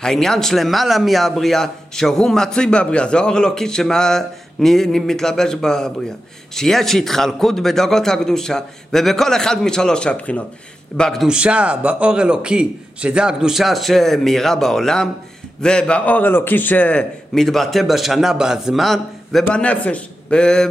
העניין שלמעלה מהבריאה, שהוא מצוי בבריאה, זה אור אלוקי שמתלבש בבריאה. שיש התחלקות בדרגות הקדושה, ובכל אחד משלוש הבחינות. בקדושה, באור אלוקי, שזה הקדושה שמאירה בעולם, ובאור אלוקי שמתבטא בשנה, בזמן, ובנפש,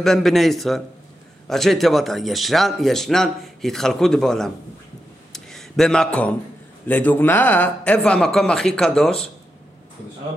בין בני ישראל. ראשי תיבות, ישנן התחלקות בעולם. במקום לדוגמה, איפה המקום הכי קדוש?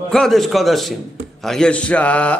קודש קודשים. אחר יש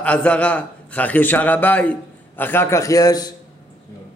עזרה, אחר כך יש הר הבית, אחר כך יש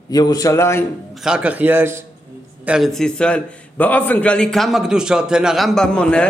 ירושלים, אחר כך יש ארץ ישראל. באופן כללי כמה קדושות הן, הרמב"ם מונה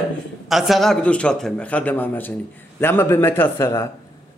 עשרה קדושות הן, אחד למעלה מהשני. למה באמת עשרה?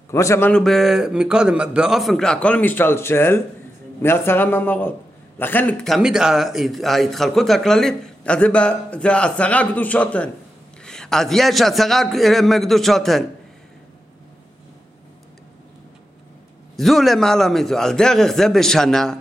כמו שאמרנו מקודם, באופן כללי הכל משתלשל מעשרה מאמרות. לכן תמיד ההתחלקות הכללית אז זה, זה עשרה קדושות הן. אז יש עשרה קדושות הן. זו למעלה מזו. על דרך זה בשנה,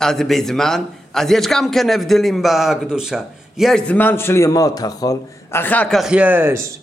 אז בזמן, אז יש גם כן הבדלים בקדושה. יש זמן של ימות החול, אחר כך יש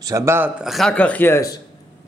שבת, אחר כך יש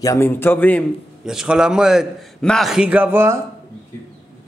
ימים טובים, יש חול המועד. מה הכי גבוה?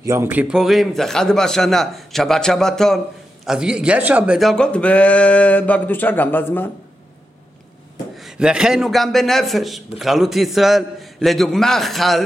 יום כיפורים, זה אחד בשנה, שבת שבתון. אז יש הרבה דרגות בקדושה גם בזמן. וכן הוא גם בנפש, בכללות ישראל. לדוגמה,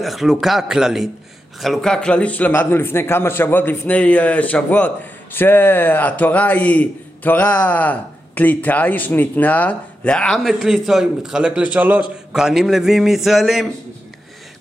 חלוקה כללית, החלוקה הכללית שלמדנו לפני כמה שבועות, לפני uh, שבועות, שהתורה היא תורה תליטה, היא שניתנה לעם את ליצוי, מתחלק לשלוש, כהנים לווים ישראלים.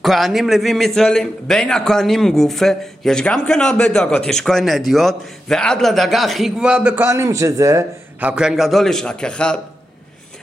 כהנים לווים ישראלים. בין הכהנים גופה יש גם כן הרבה דרגות, יש כהן אדיוט ועד לדרגה הכי גבוהה בכהנים שזה הכהן גדול יש רק אחד.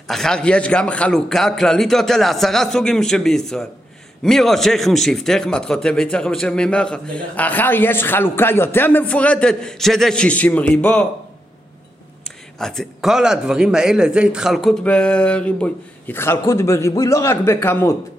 אחר יש גם חלוקה כללית יותר לעשרה סוגים שבישראל. מראשיכם שבטך, מתחותי ביצחם ושם ממך. אחר יש חלוקה יותר מפורטת שזה שישים ריבו. אז כל הדברים האלה זה התחלקות בריבוי. התחלקות בריבוי לא רק בכמות,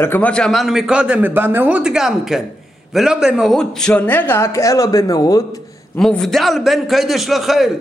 אלא כמו שאמרנו מקודם, במהות גם כן. ולא במהות שונה רק, אלא במהות מובדל בין קודש לחיל.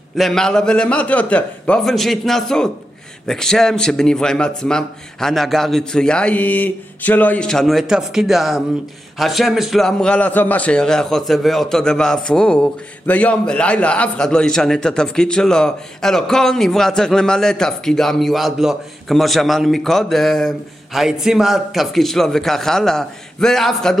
למעלה ולמטה יותר, באופן של התנסות. וכשם שבנברואים עצמם ההנהגה הרצויה היא שלא ישנו את תפקידם. השמש לא אמורה לעשות מה שהירח עושה ואותו דבר הפוך, ויום ולילה אף אחד לא ישנה את התפקיד שלו, אלא כל נברא צריך למלא את תפקידו המיועד לו, כמו שאמרנו מקודם, העצים התפקיד שלו וכך הלאה, ואף אחד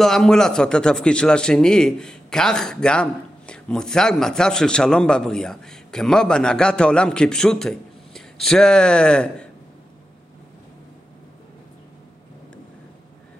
לא אמור לעשות את התפקיד של השני, כך גם מוצג מצב של שלום בבריאה, כמו בהנהגת העולם כפשוטי. ש...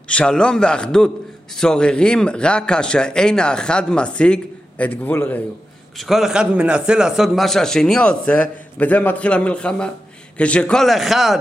שלום ואחדות שוררים רק כאשר אין האחד משיג את גבול רעהו. כשכל אחד מנסה לעשות מה שהשני עושה, בזה מתחילה המלחמה. כשכל אחד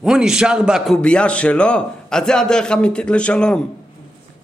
הוא נשאר בקובייה שלו, אז זה הדרך האמיתית לשלום.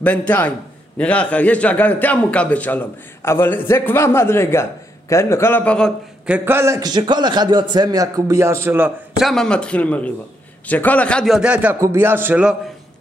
בינתיים. נראה אחר, יש דרגה יותר עמוקה בשלום, אבל זה כבר מדרגה. כן? לכל הפחות, ככל, כשכל אחד יוצא מהקובייה שלו, שם מתחיל מריבה. כשכל אחד יודע את הקובייה שלו,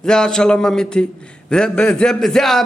זה השלום האמיתי. זה, זה, זה,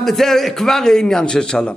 זה, זה כבר עניין של שלום.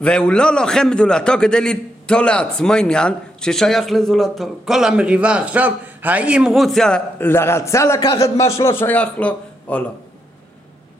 והוא לא לוחם בזולתו כדי ליטול לעצמו עניין ששייך לזולתו. כל המריבה עכשיו, האם רוסיה רצה לקחת מה שלא שייך לו או לא.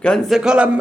כן? זה כל המ...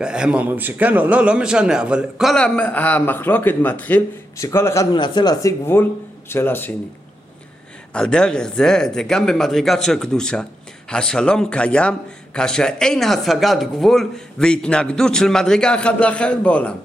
הם אומרים שכן או לא, לא משנה, אבל כל המחלוקת מתחיל כשכל אחד מנסה להשיג גבול של השני. על דרך זה, זה גם במדרגת של קדושה. השלום קיים כאשר אין השגת גבול והתנגדות של מדרגה אחת לאחרת בעולם.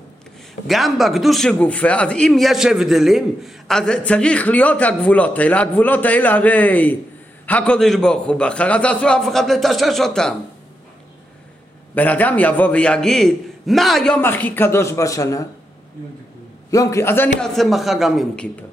גם בקדוש גופה, אז אם יש הבדלים, אז צריך להיות הגבולות האלה. הגבולות האלה הרי הקודש ברוך הוא בחר, אז אסור אף אחד לטשש אותם. בן אדם יבוא ויגיד, מה היום הכי קדוש בשנה? יום כיפור. אז אני אעשה מחר גם יום כיפר.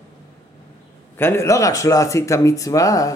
כן? לא רק שלא עשית מצווה,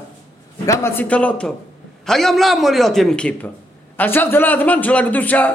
גם עשית לא טוב. היום לא אמור להיות יום כיפר. עכשיו זה לא הזמן של הקדושה.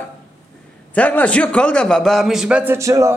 צריך להשאיר כל דבר במשבצת שלו.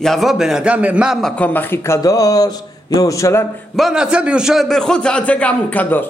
יבוא בן אדם, מה המקום הכי קדוש? ירושלים. בוא נעשה בירושלים, בחוץ, אז זה גם קדוש.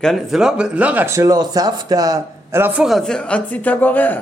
כן? זה לא, לא רק שלא הוספת, אלא הפוך, עשית גורע.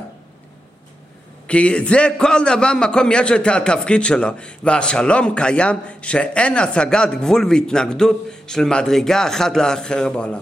כי זה כל דבר מקום יש את התפקיד שלו והשלום קיים שאין השגת גבול והתנגדות של מדרגה אחת לאחר בעולם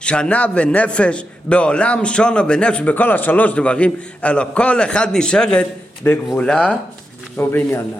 שנה ונפש בעולם שונו ונפש בכל השלוש דברים אלא כל אחד נשארת בגבולה ובעניינה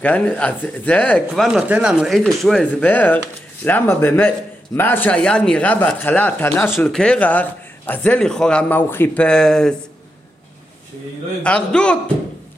כן? אז זה כבר נותן לנו איזשהו הסבר למה באמת מה שהיה נראה בהתחלה הטענה של קרח אז זה לכאורה מה הוא חיפש? אחדות.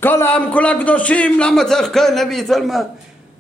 כל העם כולם קדושים, למה צריך כהן נביא ישראל מה?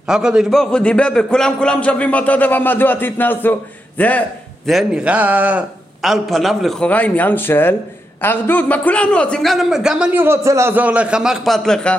הקדוש ברוך הוא דיבר בכולם, כולם שווים אותו דבר, מדוע תתנסו? זה, זה נראה על פניו לכאורה עניין של אחדות, מה כולנו רוצים, גם, גם אני רוצה לעזור לך, מה אכפת לך?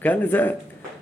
כן, זה...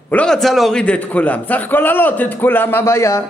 הוא לא רצה להוריד את כולם, סך הכל להעלות את כולם, מה הבעיה?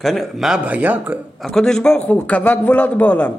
כן, מה הבעיה? הקדוש ברוך הוא קבע גבולות בעולם.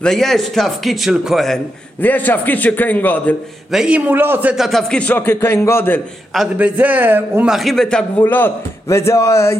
ויש תפקיד של כהן ויש תפקיד של כהן גודל ואם הוא לא עושה את התפקיד שלו ככהן גודל אז בזה הוא מרחיב את הגבולות וזה אה,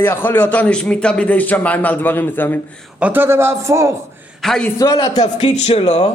יכול להיות עונש מיתה בידי שמיים על דברים מסוימים. אותו דבר הפוך הישראל התפקיד שלו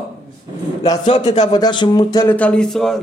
לעשות את העבודה שמוטלת על ישראל.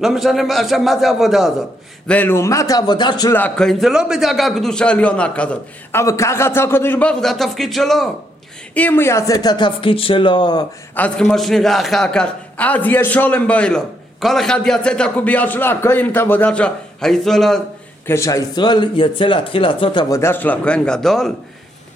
לא משנה עכשיו מה זה העבודה הזאת? ולעומת העבודה של הכהן זה לא בדרגה קדושה עליונה כזאת. אבל ככה רצה הקדוש ברוך הוא זה התפקיד שלו אם הוא יעשה את התפקיד שלו, אז כמו שנראה אחר כך, אז יהיה שולם באילו. כל אחד יעשה את הקובייה שלו, הכהן את העבודה שלו. הישראל, כשהישראל יצא להתחיל לעשות עבודה של הכהן גדול,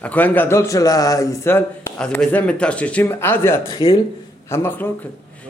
הכהן גדול של הישראל, אז בזה מטששים, אז יתחיל המחלוקת.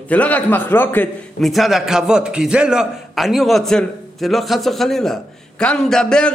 זה לא רק מחלוקת מצד הכבוד, כי זה לא, אני רוצה, זה לא חס וחלילה. כאן מדבר,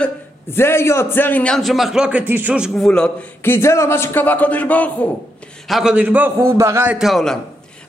זה יוצר עניין של מחלוקת אישוש גבולות, כי זה לא מה שקבע הקדוש ברוך הוא. הקדוש ברוך הוא ברא את העולם.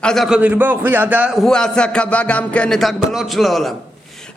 אז הקדוש ברוך הוא ידע, הוא עשה, קבע גם כן את ההגבלות של העולם.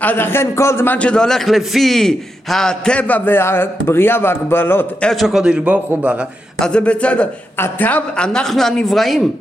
אז לכן כל זמן שזה הולך לפי הטבע והבריאה וההגבלות, איך שהקדוש ברוך הוא ברא, אז זה בסדר. אתה, אנחנו הנבראים.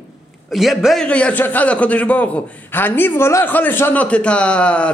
בעיר יש אחד הקדוש ברוך הוא. הנברו לא יכול לשנות את, ה,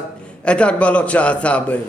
את ההגבלות שעשה בעיר.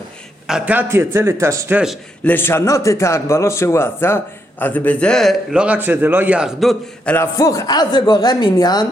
אתה תרצה לטשטש, לשנות את ההגבלות שהוא עשה, אז בזה לא רק שזה לא יהיה אחדות, אלא הפוך, אז זה גורם עניין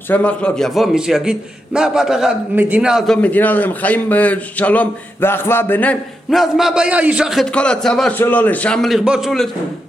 של מחלוק. יבוא מי שיגיד, מה אכפת לך, מדינה הזו, מדינה הזו, הם חיים בשלום ואחווה ביניהם, נו אז מה הבעיה, ישח את כל הצבא שלו לשם, לכבוש הוא.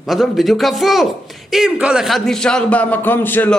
מה זה בדיוק הפוך. אם כל אחד נשאר במקום שלו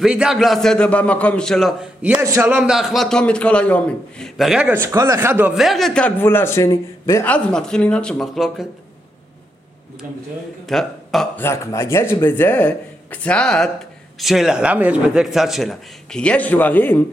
וידאג לסדר במקום שלו, יש שלום ואחווה תומית כל היומים. ברגע שכל אחד עובר את הגבול השני, ואז מתחיל עניין של מחלוקת. אה, רק מה, יש בזה קצת שאלה, למה יש בזה קצת שאלה? כי יש דברים,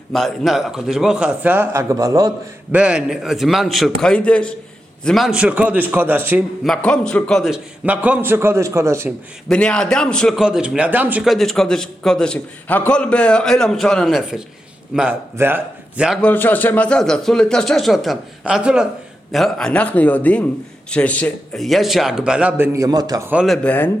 הקדוש ברוך הוא עשה הגבלות בין זמן של קודש זמן של קודש קודשים, מקום של קודש, מקום של קודש קודשים, בני אדם של קודש, בני אדם של קודש קודש קודשים, הכל בעולם של הנפש. מה, וזה הגבלות של השם הזה, אז אסור לטשש אותם, אסור לא, אנחנו יודעים שיש הגבלה בין ימות החול לבין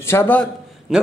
שבת. נו,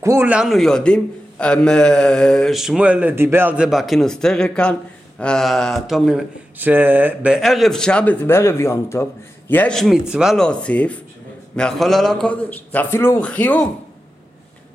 כולנו יודעים, אמ, שמואל דיבר על זה בכינוס תרא כאן, שבערב שבת, בערב יום טוב, יש מצווה להוסיף מהחול על הקודש. זה אפילו חיוב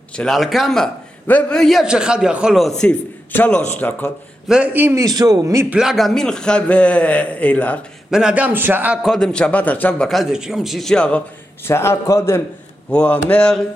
של על כמה. ויש אחד יכול להוסיף שלוש דקות, ואם מישהו מפלג המלכה ואילך, בן אדם שעה קודם שבת עכשיו בקיץ, יום שישי ארוך, שעה קודם הוא אומר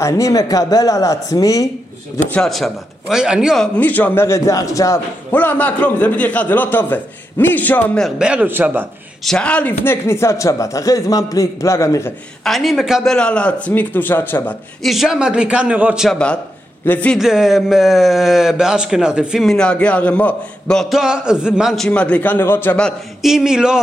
אני מקבל על עצמי קדושת שבת. אני, מי שאומר את זה עכשיו, הוא לא אמר כלום, זה בדיחה, זה לא תופס. מי שאומר בערב שבת, שעה לפני כניסת שבת, אחרי זמן פלג המלכה, אני מקבל על עצמי קדושת שבת. אישה מדליקה נרות שבת, לפי אה, באשכנז, לפי מנהגי הרמו, באותו זמן שהיא מדליקה נרות שבת, אם היא לא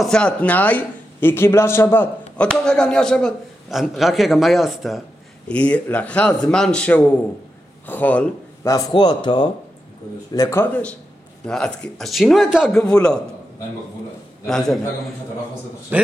עושה תנאי, היא קיבלה שבת. אותו רגע נהיה שבת. רק רגע, מה היא עשתה? היא לקחה זמן שהוא חול והפכו אותו לקודש. אז, שינו את הגבולות.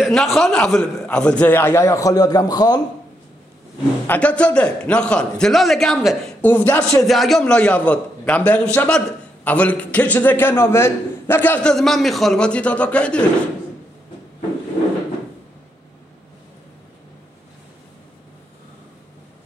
נכון, אבל זה היה יכול להיות גם חול. אתה צודק, נכון, זה לא לגמרי. עובדה שזה היום לא יעבוד, גם בערב שבת, אבל כשזה כן עובד, לקח את הזמן מחול ועשית אותו קדש.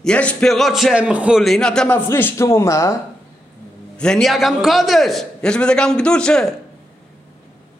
יש פירות שהם חולין, אתה מפריש תרומה, זה נהיה גם קודש, יש בזה גם קדושה.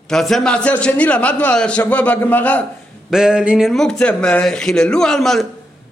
אתה רוצה מעשר שני, למדנו השבוע בגמרא, בעניין מוקצה, חיללו על מה...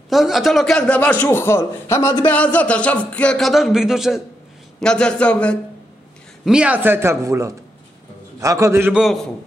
אתה, אתה לוקח דבר שהוא חול, המטבע הזאת עכשיו קדוש בקדושה. אז איך זה עובד? מי עשה את הגבולות? הקודש ברוך הוא.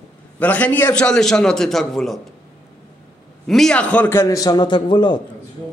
ולכן אי אפשר לשנות את הגבולות. מי יכול כאן לשנות את הגבולות?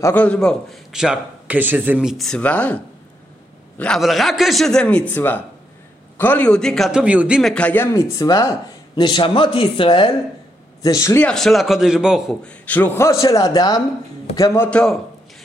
הקודש ברוך הוא. כשזה מצווה, אבל רק כשזה מצווה. כל יהודי, כתוב יהודי מקיים מצווה, נשמות ישראל זה שליח של הקודש ברוך הוא. שלוחו של אדם כמותו.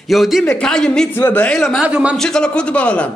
יהודי מקיים מצווה באילם, אז הוא ממשיך הלקות בעולם.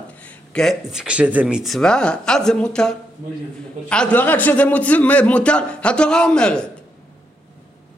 כשזה מצווה, אז זה מותר. אז לא רק שזה מותר, התורה אומרת.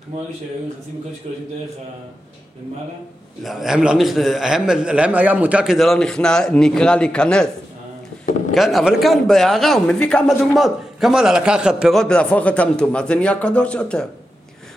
כמו אלה שהיו נכנסים בקודש קודשים דרך למעלה? לא, הם לא להם היה מותר כדי לא נקרא להיכנס. כן, אבל כאן בהערה הוא מביא כמה דוגמאות. כמו לקחת פירות ולהפוך אותם טומאה, זה נהיה קדוש יותר.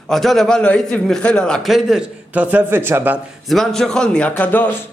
אותו דבר לא הייתי מיכאל על הקדש, תוספת שבת, זמן שחול נהיה קדוש.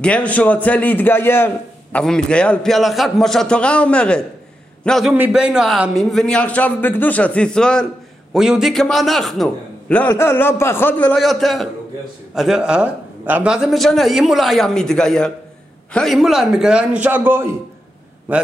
גר שרוצה להתגייר, אבל הוא מתגייר על פי הלכה כמו שהתורה אומרת. נו, אז הוא מבינו העמים ונהיה עכשיו בקדושת ישראל. הוא יהודי כמו אנחנו. לא, לא, לא פחות ולא יותר. אה? מה זה משנה? אם הוא לא היה מתגייר, אם הוא לא היה מתגייר, נשאר גוי.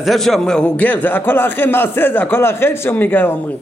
זה שהוא גר, זה הכל אחרי מעשה, זה הכל אחרי שהוא מתגייר אומרים.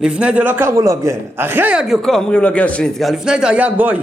לפני זה לא קראו לו גר, אחרי הגיוקו אומרים לו גר שנתגר, לפני זה היה גוי.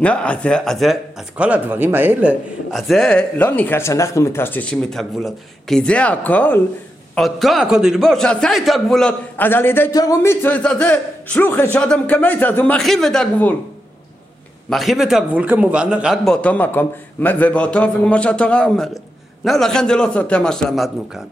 לא, אז, אז, אז כל הדברים האלה, אז זה לא נקרא שאנחנו מטשטשים את הגבולות, כי זה הכל, אותו הקודש ברוך שעשה את הגבולות, אז על ידי תור ומצוות, אז זה שלוחי שאדם כמייס, אז הוא מרחיב את הגבול. מרחיב את הגבול כמובן רק באותו מקום ובאותו אופן כמו שהתורה אומרת. לא, לכן זה לא סותר מה שלמדנו כאן.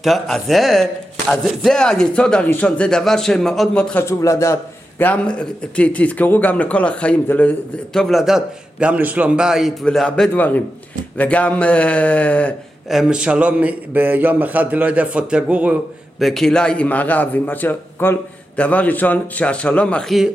טוב, אז זה, אז זה היסוד הראשון, זה דבר שמאוד מאוד חשוב לדעת. גם, ת, תזכרו גם לכל החיים, זה, זה טוב לדעת גם לשלום בית ולהרבה דברים. וגם אה, אה, שלום ביום אחד, לא יודע איפה תגורו, בקהילה עם הרב, עם משהו, כל דבר ראשון שהשלום הכי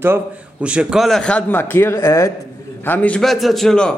טוב הוא שכל אחד מכיר את המשבצת שלו.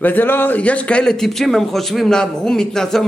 וזה לא, יש כאלה טיפשים, הם חושבים למה הוא מתנשא,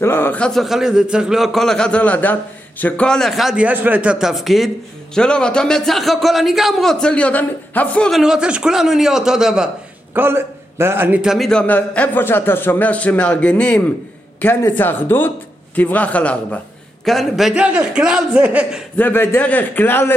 זה לא חס וחלילה, זה צריך להיות, כל אחד צריך לדעת שכל אחד יש לו את התפקיד שלו, ואתה אומר, סך הכל אני גם רוצה להיות, אני, הפוך, אני רוצה שכולנו נהיה אותו דבר. כל, ואני תמיד אומר, איפה שאתה שומע שמארגנים כנס האחדות, תברח על ארבע. כן, בדרך כלל זה, זה בדרך כלל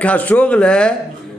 קשור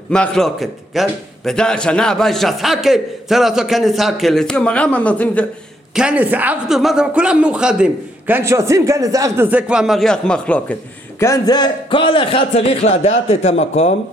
למחלוקת, כן? בשנה הבאה יש הסקל, צריך לעשות כנס הקל. לסיום הרמב"ם עושים את זה, כנס אחדות, מה זה, כולם מאוחדים. כן, כשעושים כנס אחדות זה כבר מריח מחלוקת. כן, זה, כל אחד צריך לדעת את המקום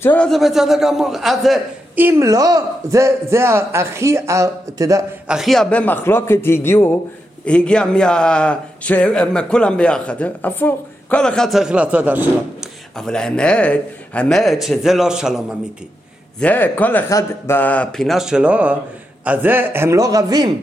שלא זה בסדר גמור. אז אם לא, זה, זה הכי, יודע, הכי הרבה מחלוקת הגיעו הגיע מה... שכולם ביחד, הפוך, כל אחד צריך לעשות את השלום. אבל האמת, האמת שזה לא שלום אמיתי. זה כל אחד בפינה שלו, אז זה, הם לא רבים.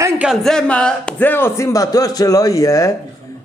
אין כאן, זה, מה, זה עושים בטוח שלא יהיה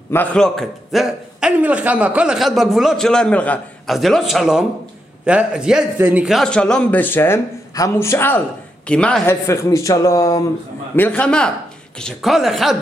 מחלוקת. זה, אין מלחמה, כל אחד בגבולות שלו אין מלחמה. אז זה לא שלום, זה, זה נקרא שלום בשם המושאל. כי מה ההפך משלום? מלחמה. מלחמה. כשכל אחד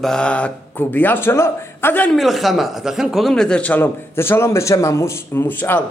בקובייה שלו, אז אין מלחמה. אז לכן קוראים לזה שלום. זה שלום בשם המושאל.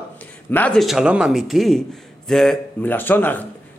מה זה שלום אמיתי? זה מלשון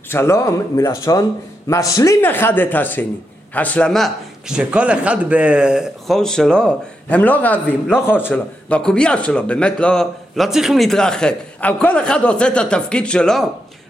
שלום, מלשון משלים אחד את השני. השלמה. כשכל אחד בחור שלו, הם לא רבים, לא חור שלו, בקובייה שלו, באמת לא, לא צריכים להתרחק. אבל כל אחד עושה את התפקיד שלו.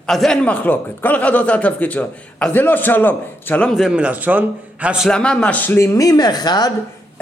אז אין מחלוקת, כל אחד עושה את התפקיד שלו. אז זה לא שלום, שלום זה מלשון השלמה, משלימים אחד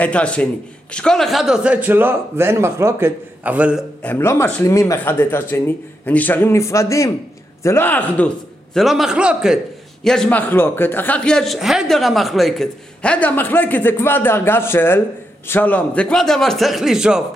את השני. כשכל אחד עושה את שלו ואין מחלוקת, אבל הם לא משלימים אחד את השני, הם נשארים נפרדים. זה לא אחדות, זה לא מחלוקת. יש מחלוקת, אחר כך יש הדר המחלוקת. הדר המחלוקת זה כבר דרגה של שלום, זה כבר דבר שצריך לשאוף.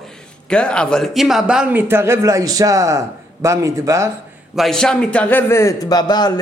כן? אבל אם הבעל מתערב לאישה במטבח, והאישה מתערבת בבעל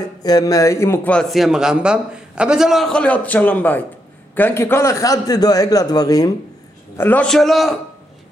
אם הוא כבר סיים רמב"ם, אבל זה לא יכול להיות שלום בית, כן? כי כל אחד דואג לדברים, לא שלו,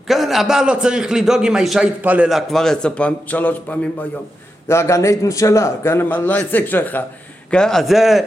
כן? הבעל לא צריך לדאוג אם האישה התפללה כבר עשר פעמים, שלוש פעמים ביום, זה הגן עדן שלה, כן? לא הישג שלך, כן? אז זה,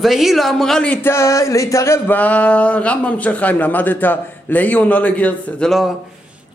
והיא לא אמורה להת... להתערב ברמב"ם שלך אם למדת לעיון או לגרסה, זה לא...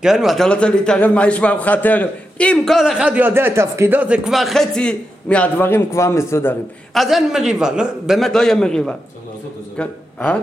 כן, ואתה לא צריך להתערב מה יש בארוחת ערב. אם כל אחד יודע את תפקידו, זה כבר חצי מהדברים כבר מסודרים. אז אין מריבה, לא, באמת לא יהיה מריבה. צריך לעשות את זה. כן, אה?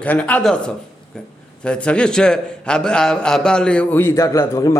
כן, עד הסוף. כן. צריך שהבעל הוא ידאג לדברים,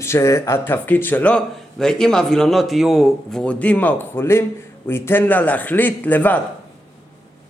שהתפקיד שלו, ואם הווילונות יהיו ורודים או כחולים, הוא ייתן לה להחליט לבד,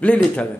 בלי להתערב.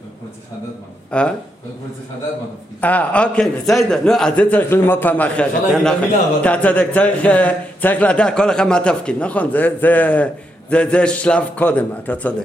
אה? אוקיי, בסדר, נו, אז זה צריך ללמוד פעם אחרת. אבל... אתה צודק, אה, צריך לדעת כל אחד מה התפקיד, נכון, זה... זה, שלב קודם, אתה צודק.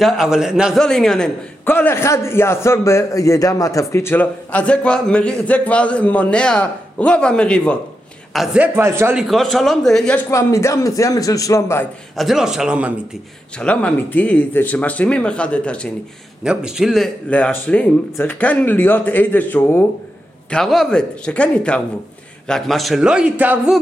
אבל נחזור לענייננו. כל אחד יעסוק, ידע מה התפקיד שלו, אז זה כבר, זה כבר מונע רוב המריבות. אז זה כבר אפשר לקרוא שלום, זה, יש כבר מידה מסוימת של שלום בית. אז זה לא שלום אמיתי. שלום אמיתי זה שמשלימים אחד את השני. לא, בשביל להשלים צריך כן להיות איזשהו תערובת, שכן יתערבו. רק מה שלא יתערבו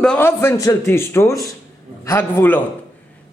באופן של טשטוש הגבולות.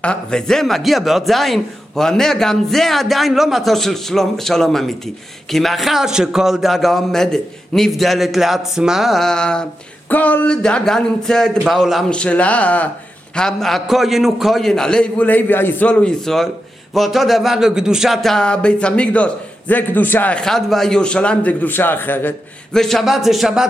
אה, וזה מגיע בעוד זין, הוא אומר גם זה עדיין לא מצוא של שלום, שלום אמיתי. כי מאחר שכל דאגה עומדת נבדלת לעצמה, כל דאגה נמצאת בעולם שלה, הכהן הוא כהן, הלוי הוא לוי, הישראל הוא ישראל, ואותו דבר קדושת בית המקדוש זה קדושה אחת והירושלים זה קדושה אחרת ושבת זה שבת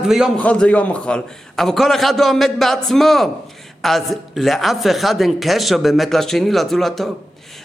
ויום חול זה יום חול אבל כל אחד עומד בעצמו אז לאף אחד אין קשר באמת לשני לזולתו.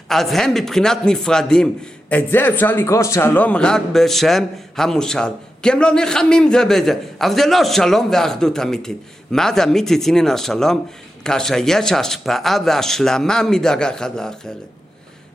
אז הם מבחינת נפרדים. את זה אפשר לקרוא שלום רק בשם המושל. כי הם לא נלחמים זה בזה. אבל זה לא שלום ואחדות אמיתית. מה זה אמיתית עניין השלום? כאשר יש השפעה והשלמה מדרגה אחת לאחרת.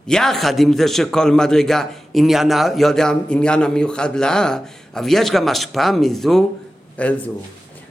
יחד עם זה שכל מדרגה עניין, יודע עניין המיוחד לה, אבל יש גם השפעה מזו אל זו.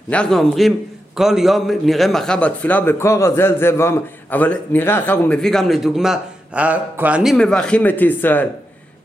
אנחנו אומרים כל יום נראה מחר בתפילה בקור זה זה ואומר, אבל נראה אחר הוא מביא גם לדוגמה הכהנים מברכים את ישראל,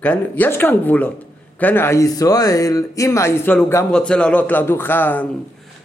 כן? יש כאן גבולות, כן? הישראל, אם הישראל הוא גם רוצה לעלות לדוכן,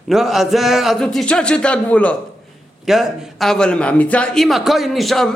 נו, אז, אז הוא תשש את הגבולות כן? אבל מה, מצד, אם הכהן נשאר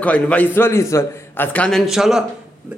כהן והישראל ישראל, אז כאן אין שלום.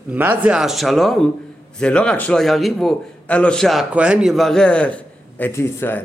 מה זה השלום? זה לא רק שלא יריבו, אלא שהכהן יברך את ישראל.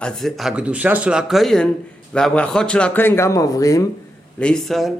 אז הקדושה של הכהן והברכות של הכהן גם עוברים לישראל.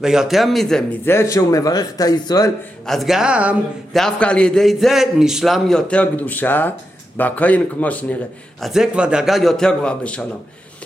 ויותר מזה, מזה שהוא מברך את הישראל, אז גם דווקא על ידי זה נשלם יותר קדושה בכהן כמו שנראה. אז זה כבר דרגה יותר גבוהה בשלום.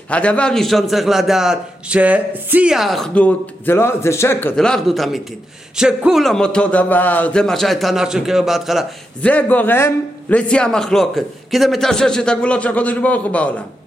הדבר הראשון צריך לדעת ששיא האחדות זה, לא, זה שקר, זה לא אחדות אמיתית. שכולם אותו דבר, זה מה שהטענה שקרה בהתחלה. זה גורם לשיא המחלוקת, כי זה מטשש את הגבולות של הקודש ברוך הוא בעולם.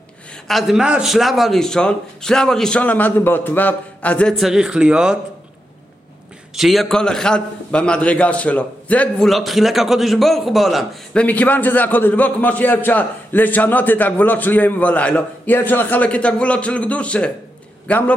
אז מה השלב הראשון? שלב הראשון למדנו באות ו', אז זה צריך להיות שיהיה כל אחד במדרגה שלו. זה גבולות חילק הקודש ברוך הוא בעולם. ומכיוון שזה הקודש ברוך הוא, כמו שיהיה אפשר לשנות את הגבולות של יום ולילה, יהיה אפשר לחלק את הגבולות של קדושה. גם לא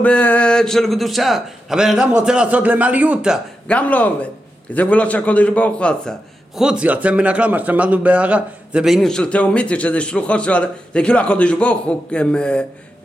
של קדושה. הבן אדם רוצה לעשות למעליותה, גם לא עובד. זה גבולות שהקודש ברוך הוא עשה. חוץ יוצא מן הכלל, מה שלמדנו בהערה, זה בעניין של תאומיתי, שזה שלוחות של... זה כאילו הקודש ברוך הוא הם,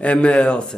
הם, הם עושה.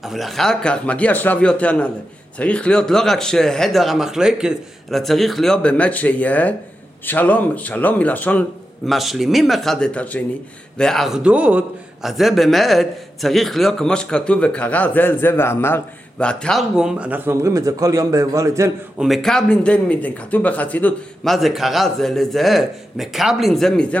אבל אחר כך מגיע שלב יותר נעלה. צריך להיות לא רק שהדר המחלקת, אלא צריך להיות באמת שיהיה שלום, שלום מלשון משלימים אחד את השני, ואחדות, אז זה באמת צריך להיות כמו שכתוב וקרא זה אל זה ואמר, והתרגום, אנחנו אומרים את זה כל יום בוולטן, הוא מקבלין דין מדין, כתוב בחסידות, מה זה קרא זה לזה, מקבלין זה מזה,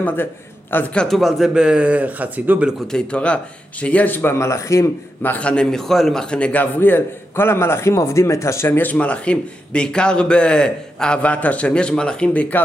מה זה, אז כתוב על זה בחסידות, בלקוטי תורה, שיש במלאכים מחנה מיכואל, מחנה גבריאל, כל המלאכים עובדים את השם, יש מלאכים בעיקר באהבת השם, יש מלאכים בעיקר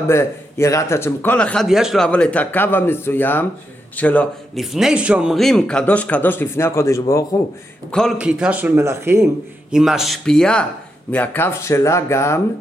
ביראת השם, כל אחד יש לו אבל את הקו המסוים שלו. לפני שאומרים קדוש קדוש לפני הקודש ברוך הוא, כל כיתה של מלאכים היא משפיעה מהקו שלה גם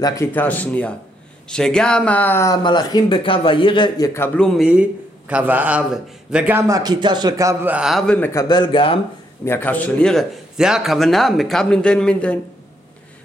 לכיתה השנייה. שגם המלאכים בקו העיר יקבלו מקו האווה, וגם הכיתה של קו האווה מקבל גם מהקו של עיר. זה הכוונה, מקבלין דין מן דין.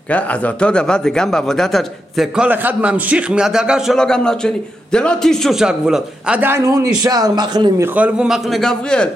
כן? אז אותו דבר זה גם בעבודת, זה כל אחד ממשיך מהדאגה שלו גם לשני. זה לא טישוש הגבולות, עדיין הוא נשאר מחנה מיכול והוא מחנה גבריאל.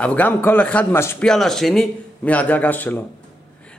אבל גם כל אחד משפיע על השני מהדאגה שלו.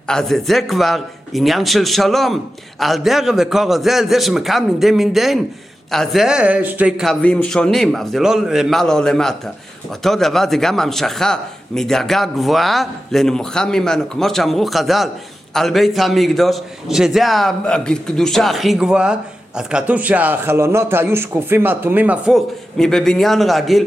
אז זה כבר עניין של שלום. על דרך וקור זה, זה שמקבלים דין מן דין, אז זה שתי קווים שונים, אבל זה לא למעלה או למטה. אותו דבר זה גם המשכה מדרגה גבוהה לנמוכה ממנו, כמו שאמרו חז"ל על בית המקדוש, שזה הקדושה הכי גבוהה, אז כתוב שהחלונות היו שקופים אטומים הפוך מבבניין רגיל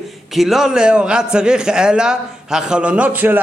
כי לא לאורה צריך אלא החלונות של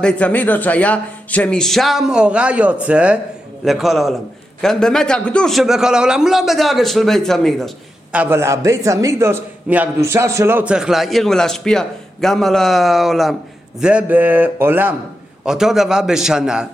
בית המקדוש היה שמשם אורה יוצא לכל העולם. כן, באמת הקדוש שבכל העולם לא בדרגה של בית המקדוש אבל הבית המקדוש מהקדושה שלו צריך להעיר ולהשפיע גם על העולם. זה בעולם. אותו דבר בשנה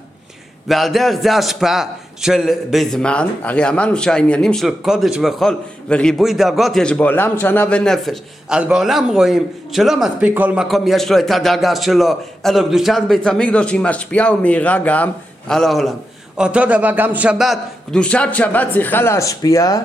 ועל דרך זה השפעה של בזמן, הרי אמרנו שהעניינים של קודש וחול וריבוי דרגות יש בעולם שנה ונפש. אז בעולם רואים שלא מספיק כל מקום יש לו את הדרגה שלו אלא קדושת בית המקדוש היא משפיעה ומאירה גם על העולם. אותו דבר גם שבת, קדושת שבת צריכה להשפיע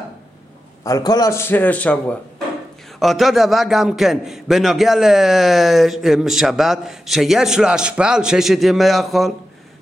על כל השבוע. אותו דבר גם כן בנוגע לשבת שיש לו השפעה על ששת ימי החול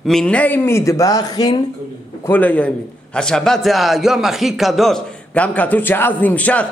מיני מטבחין כל הימים. השבת זה היום הכי קדוש, גם כתוב שאז נמשך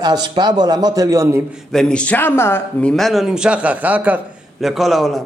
השפעה בעולמות עליונים, ומשם, ממנו נמשך אחר כך לכל העולם,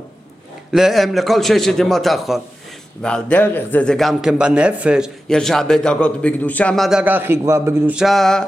לכל ששת ימות החול. ועל דרך זה, זה גם כן בנפש, יש הרבה דרגות בקדושה, מה הדרגה הכי גבוהה בקדושה?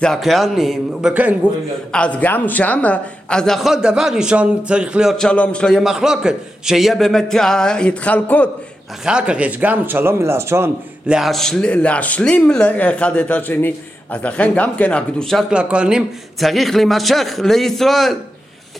זה הכהנים, ובכהן גוף, אז גם שמה, אז נכון, דבר ראשון צריך להיות שלום, שלא יהיה מחלוקת, שיהיה באמת ההתחלקות. אחר כך יש גם שלום מלשון להשל... להשלים אחד את השני, אז לכן גם כן הקדושה של הכהנים צריך להימשך לישראל.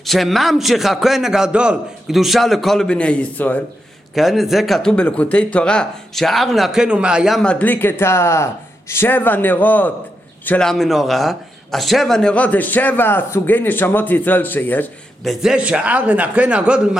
שממשיך הכהן הגדול קדושה לכל בני ישראל, כן? זה כתוב בלקוטי תורה, שארון הכהן היה מדליק את השבע נרות של המנורה, השבע נרות זה שבע סוגי נשמות ישראל שיש, בזה שארון הכהן הגודל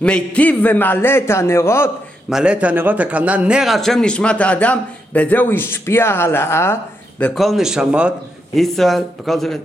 מיטיב ומעלה את הנרות, מעלה את הנרות, הכוונה נר השם נשמת האדם, בזה הוא השפיע העלאה בכל נשמות ישראל, בכל זה...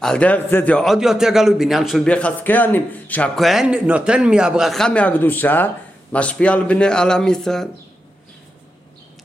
על דרך זה זה עוד יותר גלוי בעניין של ביחס כהנים, שהכהן נותן מהברכה מהקדושה, משפיע על, בני, על עם ישראל.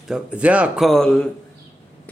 טוב, זה הכל,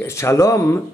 שלום,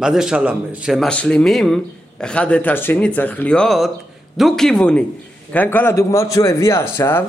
מה זה שלום? שמשלימים אחד את השני, צריך להיות דו-כיווני. כן, כל הדוגמאות שהוא הביא עכשיו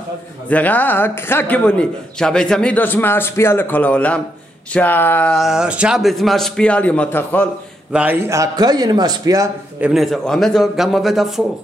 זה רק חד-כיווני, שהבית המקדוש משפיע לכל העולם, שהשבת משפיע על ימות החול, והכהן משפיע לבני ישראל. הוא עומד גם עובד הפוך.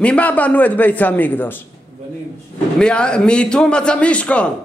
ממה בנו את בית המקדוש? מתרומת המשכון.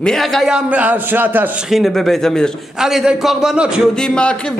מאיך היה השראת השכינה בבית המקדוש? על ידי קורבנות שיהודי מקריב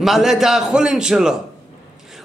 ומעלה את החולין שלו.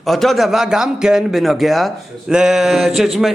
אותו דבר גם כן בנוגע לששמי...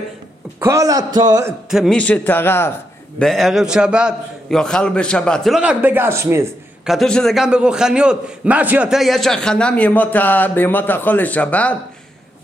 כל התו... מי שטרח בערב שבת יאכל בשבת. זה לא רק בגשמיס. כתוב שזה גם ברוחניות. מה שיותר יש הכנה מימות ה... בימות החול לשבת,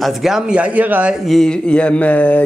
אז גם יאיר,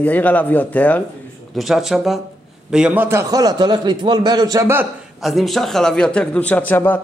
יאיר עליו יותר קדושת שבת. בימות החול אתה הולך לטבול בערב שבת, אז נמשך עליו יותר קדושת שבת.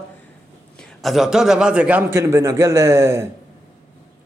אז אותו דבר זה גם כן בנוגע ל...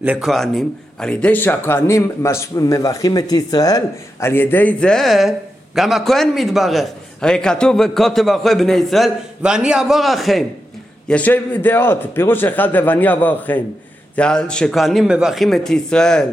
לכהנים, על ידי שהכהנים מש... מברכים את ישראל, על ידי זה גם הכהן מתברך. הרי כתוב בכותב אחרי בני ישראל, ואני אעבור לכם. יש דעות, פירוש אחד זה ואני אעבור לכם. זה שכהנים מברכים את ישראל,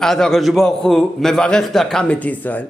אז הקדוש ברוך הוא מברך דרכם את ישראל.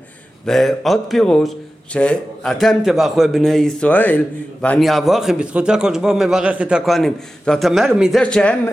ועוד פירוש, שאתם תברכו את בני ישראל ואני אעבור לכם, בזכות זה הקדוש ברוך הוא מברך את הכהנים. זאת אומרת, מזה שהם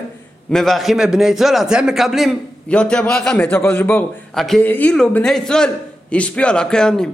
מברכים את בני ישראל, אז הם מקבלים יותר ברכה מאת הקדוש ברוך הוא. כאילו בני ישראל השפיעו על הכהנים.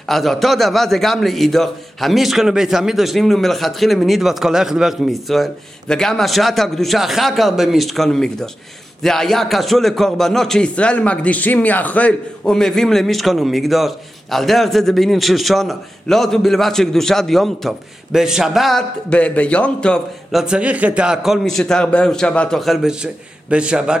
אז אותו דבר זה גם לאידוך, המשכון ובית המדרש נמנו מלכתחילה מנדבות כל איך דברת מישראל, וגם השראת הקדושה אחר כך במשכון ומקדוש. זה היה קשור לקורבנות שישראל מקדישים מאחל ומביאים למשכון ומקדוש. על דרך זה זה בעניין של שונו, לא זו בלבד של קדושת יום טוב. בשבת, ב- ביום טוב, לא צריך את כל מי שתאר בערב שבת אוכל בש- בשבת,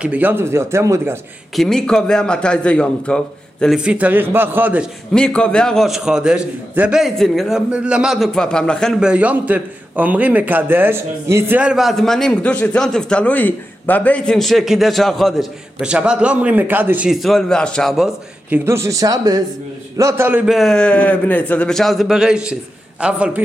כי ביום טוב זה יותר מודגש. כי מי קובע מתי זה יום טוב? זה לפי תאריך בחודש. מי קובע ראש חודש? זה בית דין, למדנו כבר פעם, לכן ביום טוב אומרים מקדש, ישראל והזמנים, קדוש יום טוב תלוי בבית דין שקידש החודש. בשבת לא אומרים מקדש ישראל והשבוס, כי קדוש השבס לא תלוי בבני ישראל, זה בשבת זה בראשית. אף על פי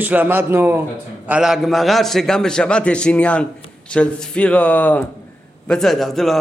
שלמדנו על הגמרא שגם בשבת יש עניין של ספירו, בסדר, זה לא...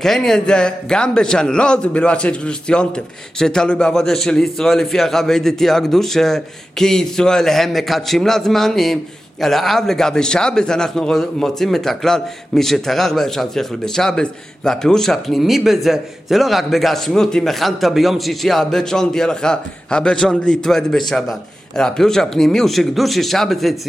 כן, זה גם בשנה, לא זה בלבד שיש קדושת יונטף, שתלוי בעבודה של ישראל לפי הכבדתי הקדושה, כי ישראל הם מקדשים לזמנים, אלא אב לגבי שבס אנחנו מוצאים את הכלל מי שטרח צריך בשבס והפירוש הפנימי בזה זה לא רק בגשמיות אם הכנת ביום שישי הרבה שון תהיה לך הרבה שון להתוועד בשבת אלא הפירוש הפנימי הוא שקדוש שבס אצל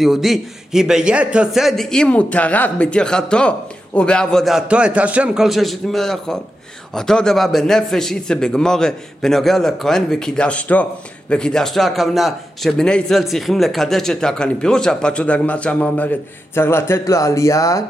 יהודי היא ביתר סד אם הוא טרח בטרחתו ובעבודתו את השם כל ששת ימי יכול. אותו דבר בנפש יצא בגמורה בנוגע לכהן וקידשתו. וקידשתו הכוונה שבני ישראל צריכים לקדש את הכהנים פירוש הפשוט הגמרא שם אומרת צריך לתת לו עלייה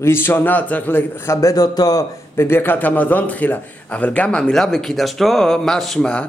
ראשונה צריך לכבד אותו בברכת המזון תחילה. אבל גם המילה וקידשתו משמע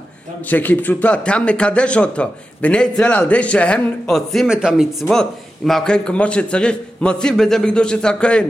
שכפשוטו אתה מקדש אותו. בני ישראל על ידי שהם עושים את המצוות עם הכהן כמו שצריך מוסיף בזה בקדושת הכהן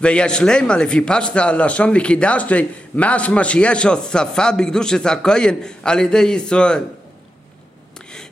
ויש למה לפי פשט הלשון וקידשתי משמע שיש הוספה בקדושת הכהן על ידי ישראל.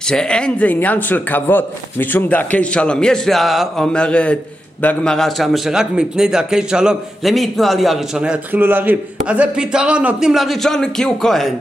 שאין זה עניין של כבוד משום דרכי שלום. יש אומרת בגמרא שם שרק מפני דרכי שלום למי ייתנו עלייה ראשונה? יתחילו לריב. אז זה פתרון נותנים לראשון כי הוא כהן.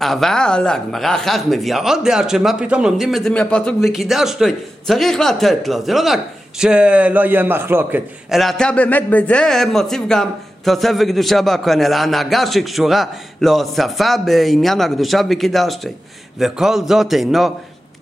אבל הגמרא אחר כך מביאה עוד דעה שמה פתאום לומדים את זה מהפסוק וקידשתו צריך לתת לו. זה לא רק שלא יהיה מחלוקת, אלא אתה באמת בזה מוסיף גם תוספת קדושה בכהן, אלא הנהגה שקשורה להוספה בעניין הקדושה וקידשתי. וכל זאת אינו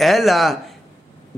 אלא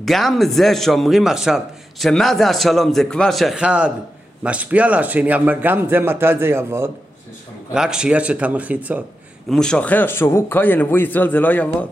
גם זה שאומרים עכשיו שמה זה השלום? זה כבר שאחד משפיע על השני אבל גם זה מתי זה יעבוד? רק שיש את המחיצות. אם הוא שוכר שהוא כהן והוא ישראל זה לא יעבוד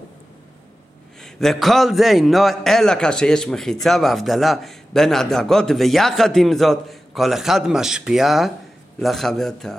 וכל זה אינו אלא כאשר יש מחיצה והבדלה בין הדרגות ויחד עם זאת כל אחד משפיע לחברתה.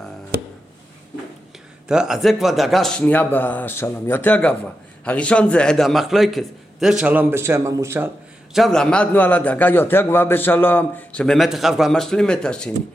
אז זה כבר דרגה שנייה בשלום, יותר גבוה. הראשון זה עד המחלקת, זה שלום בשם המושל. עכשיו למדנו על הדרגה יותר גבוהה בשלום, שבאמת אחד כבר משלים את השני.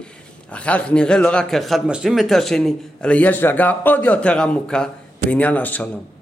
אחר כך נראה לא רק אחד משלים את השני, אלא יש דרגה עוד יותר עמוקה בעניין השלום.